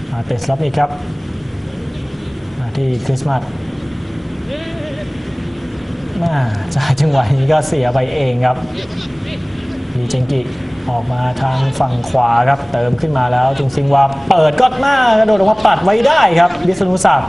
เตะสลับอีกครับที่คริสต์มาสมาจาจังหวะนี้ก็เสียไปเองครับมีเจงกิออกมาทางฝั่งขวาครับ เติมขึ้นมาแล้วจุงซิงวาเปิดก็หน้ากระโดดออกมาปัดไว้ได้ครับวิษณุศักดิ์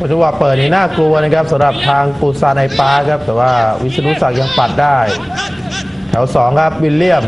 ปัจจุบันเปิดนี่น่ากลัวนะครับสำหรับทางปูซานในปาคครับ แต่ว่าวิษณุศักดิ์ยังปัดได้ แถวสองครับวิลเลียม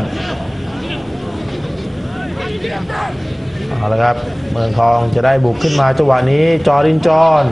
เอาละครับ เมืองทองจะได้บุกขึ้นมาจังหวะนี้จอรินจอน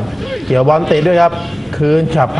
เกี่ยวบอลติดด้วยครับ คืนขับไป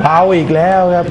เบาอีกแล้วครับ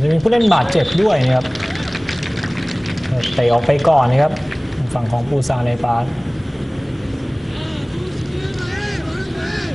จะมีผู้เล่นบาดเจ็บด้วยนะครับเตะออกไปก่อนนะครับ ฝั่งของปูซานในปาร์ค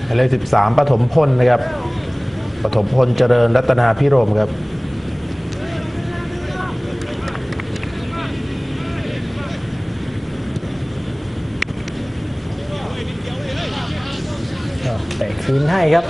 หมายเลข13ปฐมพลนะครับปฐมพลเจริญรัตนาพิรมครับ ก็เตะ คืนให้ครับ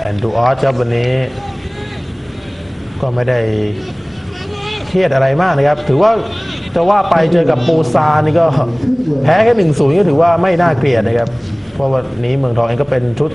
แอนดูออสครับวันนี้ ก็ไม่ได้เครียดอะไรมากนะครับ ถือว่าจะว่าไปเจอกับปูซานนี่ก็แพ้แค่หนึ่งศูนย์ก็ถือว่าไม่น่าเกลียดนะครับ เพราะวันนี้เมืองทองเองก็เป็นชุด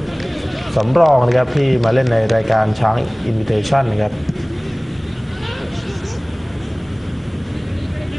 สำรองนะครับที่มาเล่นในรายการช้างอินวิเทชันนะครับ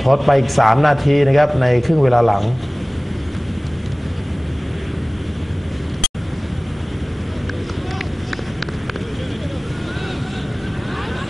ทดไปอีก 3 นาทีนะครับในครึ่งเวลาหลัง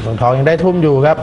เมือง ทองยังได้ทุ่มอยู่ครับ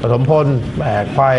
ปฐมพลแบกไขว้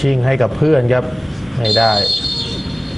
ชิงให้กับเพื่อนครับ ไม่ได้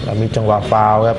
แล้วมีจังหวะฟาวครับ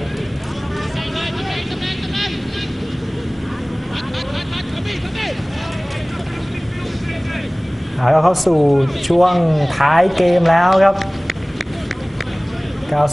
หาเข้าสู่ช่วงท้ายเกมแล้วครับ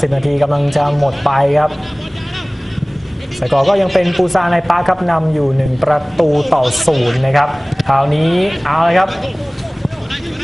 90 นาทีกำลังจะหมดไปครับ สกอร์ก็ยังเป็นปูซานในปาร์คครับนำอยู่ 1 ประตูต่อศูนย์นะครับคราวนี้เอาเลยครับ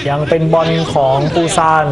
ยังเป็นบอลของปูซาน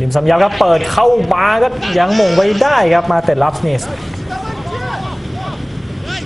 ลิมสัมยาวครับเปิดเข้ามาก็ยังหม่งไว้ได้ครับมาเต็ดลับสเนส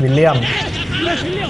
วิลเลียม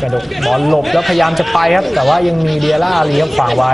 กระดกบอลหลบแล้วพยายามจะไปครับ แต่ว่ายังมีเดียร่าลีครับขวางไว้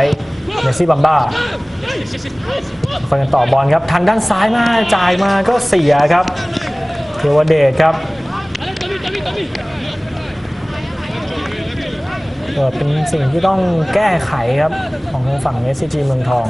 เมซี่บัมบ้าคนกันต่อบอลครับทางด้านซ้ายมาจ่ายมาก็เสียครับเทวเดชครับ เออเป็นสิ่งที่ต้องแก้ไขครับ ของทางฝั่ง SCG เมืองทอง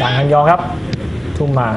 จางฮันยองครับทุ่มมา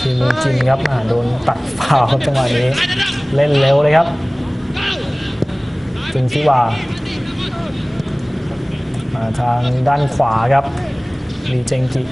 ทีมเมจินครับโดนตัดฟาวล์ครับจังหวะนี้ เล่นเร็วเลยครับจุนชิวามาทางด้านขวาครับลีเจงกิ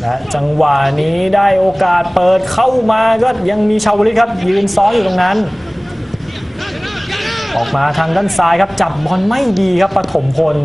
และจังหวะนี้ได้โอกาสเปิดเข้ามาก็ยังมีชาวลิตครับยืนซ้อนอยู่ตรงนั้น ออกมาทางด้านซ้ายครับจับบอลไม่ดีครับปฐมพล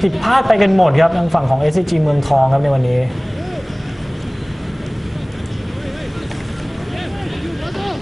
ผิดพลาดไปกันหมดครับทางฝั่งของ SCG เมืองทองครับในวันนี้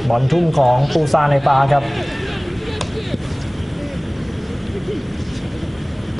บอลทุ่มของปูซาในปาครับ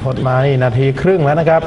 ทดมานี่นาทีครึ่งแล้วนะครับ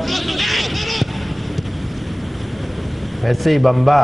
เมสซี่บัมบ้า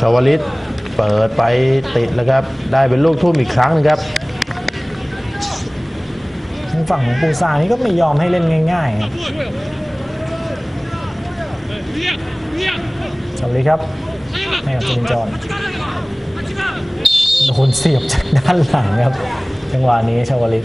ชาวลิตเปิดไปติดแล้วครับ ได้เป็นลูกทุ่มอีกครั้งนึงครับทางฝั่งของปูซานนี่ก็ไม่ยอมให้เล่นง่ายๆครับสวัสดีครับให้กับจินจอนโดนเสียบจากด้านหลังครับ จังหวะนี้ชาวลิต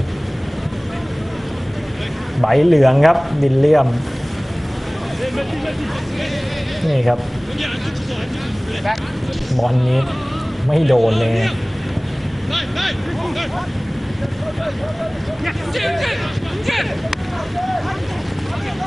ใบเหลืองครับบิลเลียม นี่ครับ บอลนี้ไม่โดนเลย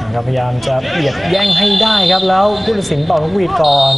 นะครับพยายามจะเบียดแย่งให้ได้ครับแล้วผู้ตัดสินเป่านกหวีดก่อน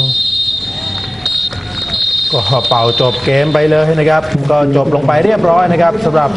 ก็เป่าจบเกมไปเลยนะครับ ก็จบลงไปเรียบร้อยนะครับสำหรับ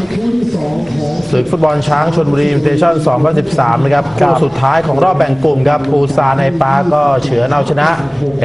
ศึกฟุตบอลช้างชลบุรี Invitation 2013 นะครับครัคู่สุดท้ายของรอบแบ่งกลุ่มครับปูซานไอปาร์คก็เฉือนเอาชนะ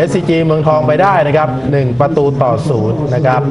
SCG เมืองทองไปได้นะครับ 1 ประตูต่อศูนย์นะครับ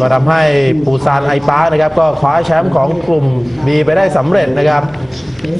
ก็ทำให้ปูซานไอปาร์คนะครับ ก็คว้าแชมป์ของกลุ่ม B ไปได้สำเร็จนะครับ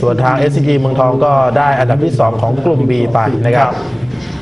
ส่วนทาง SCG เมืองทองก็ได้อันดับที่ 2 ของกลุ่ม B ไปนะครับ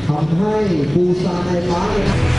ทำให้ปูซานในฟ้าเนี่ย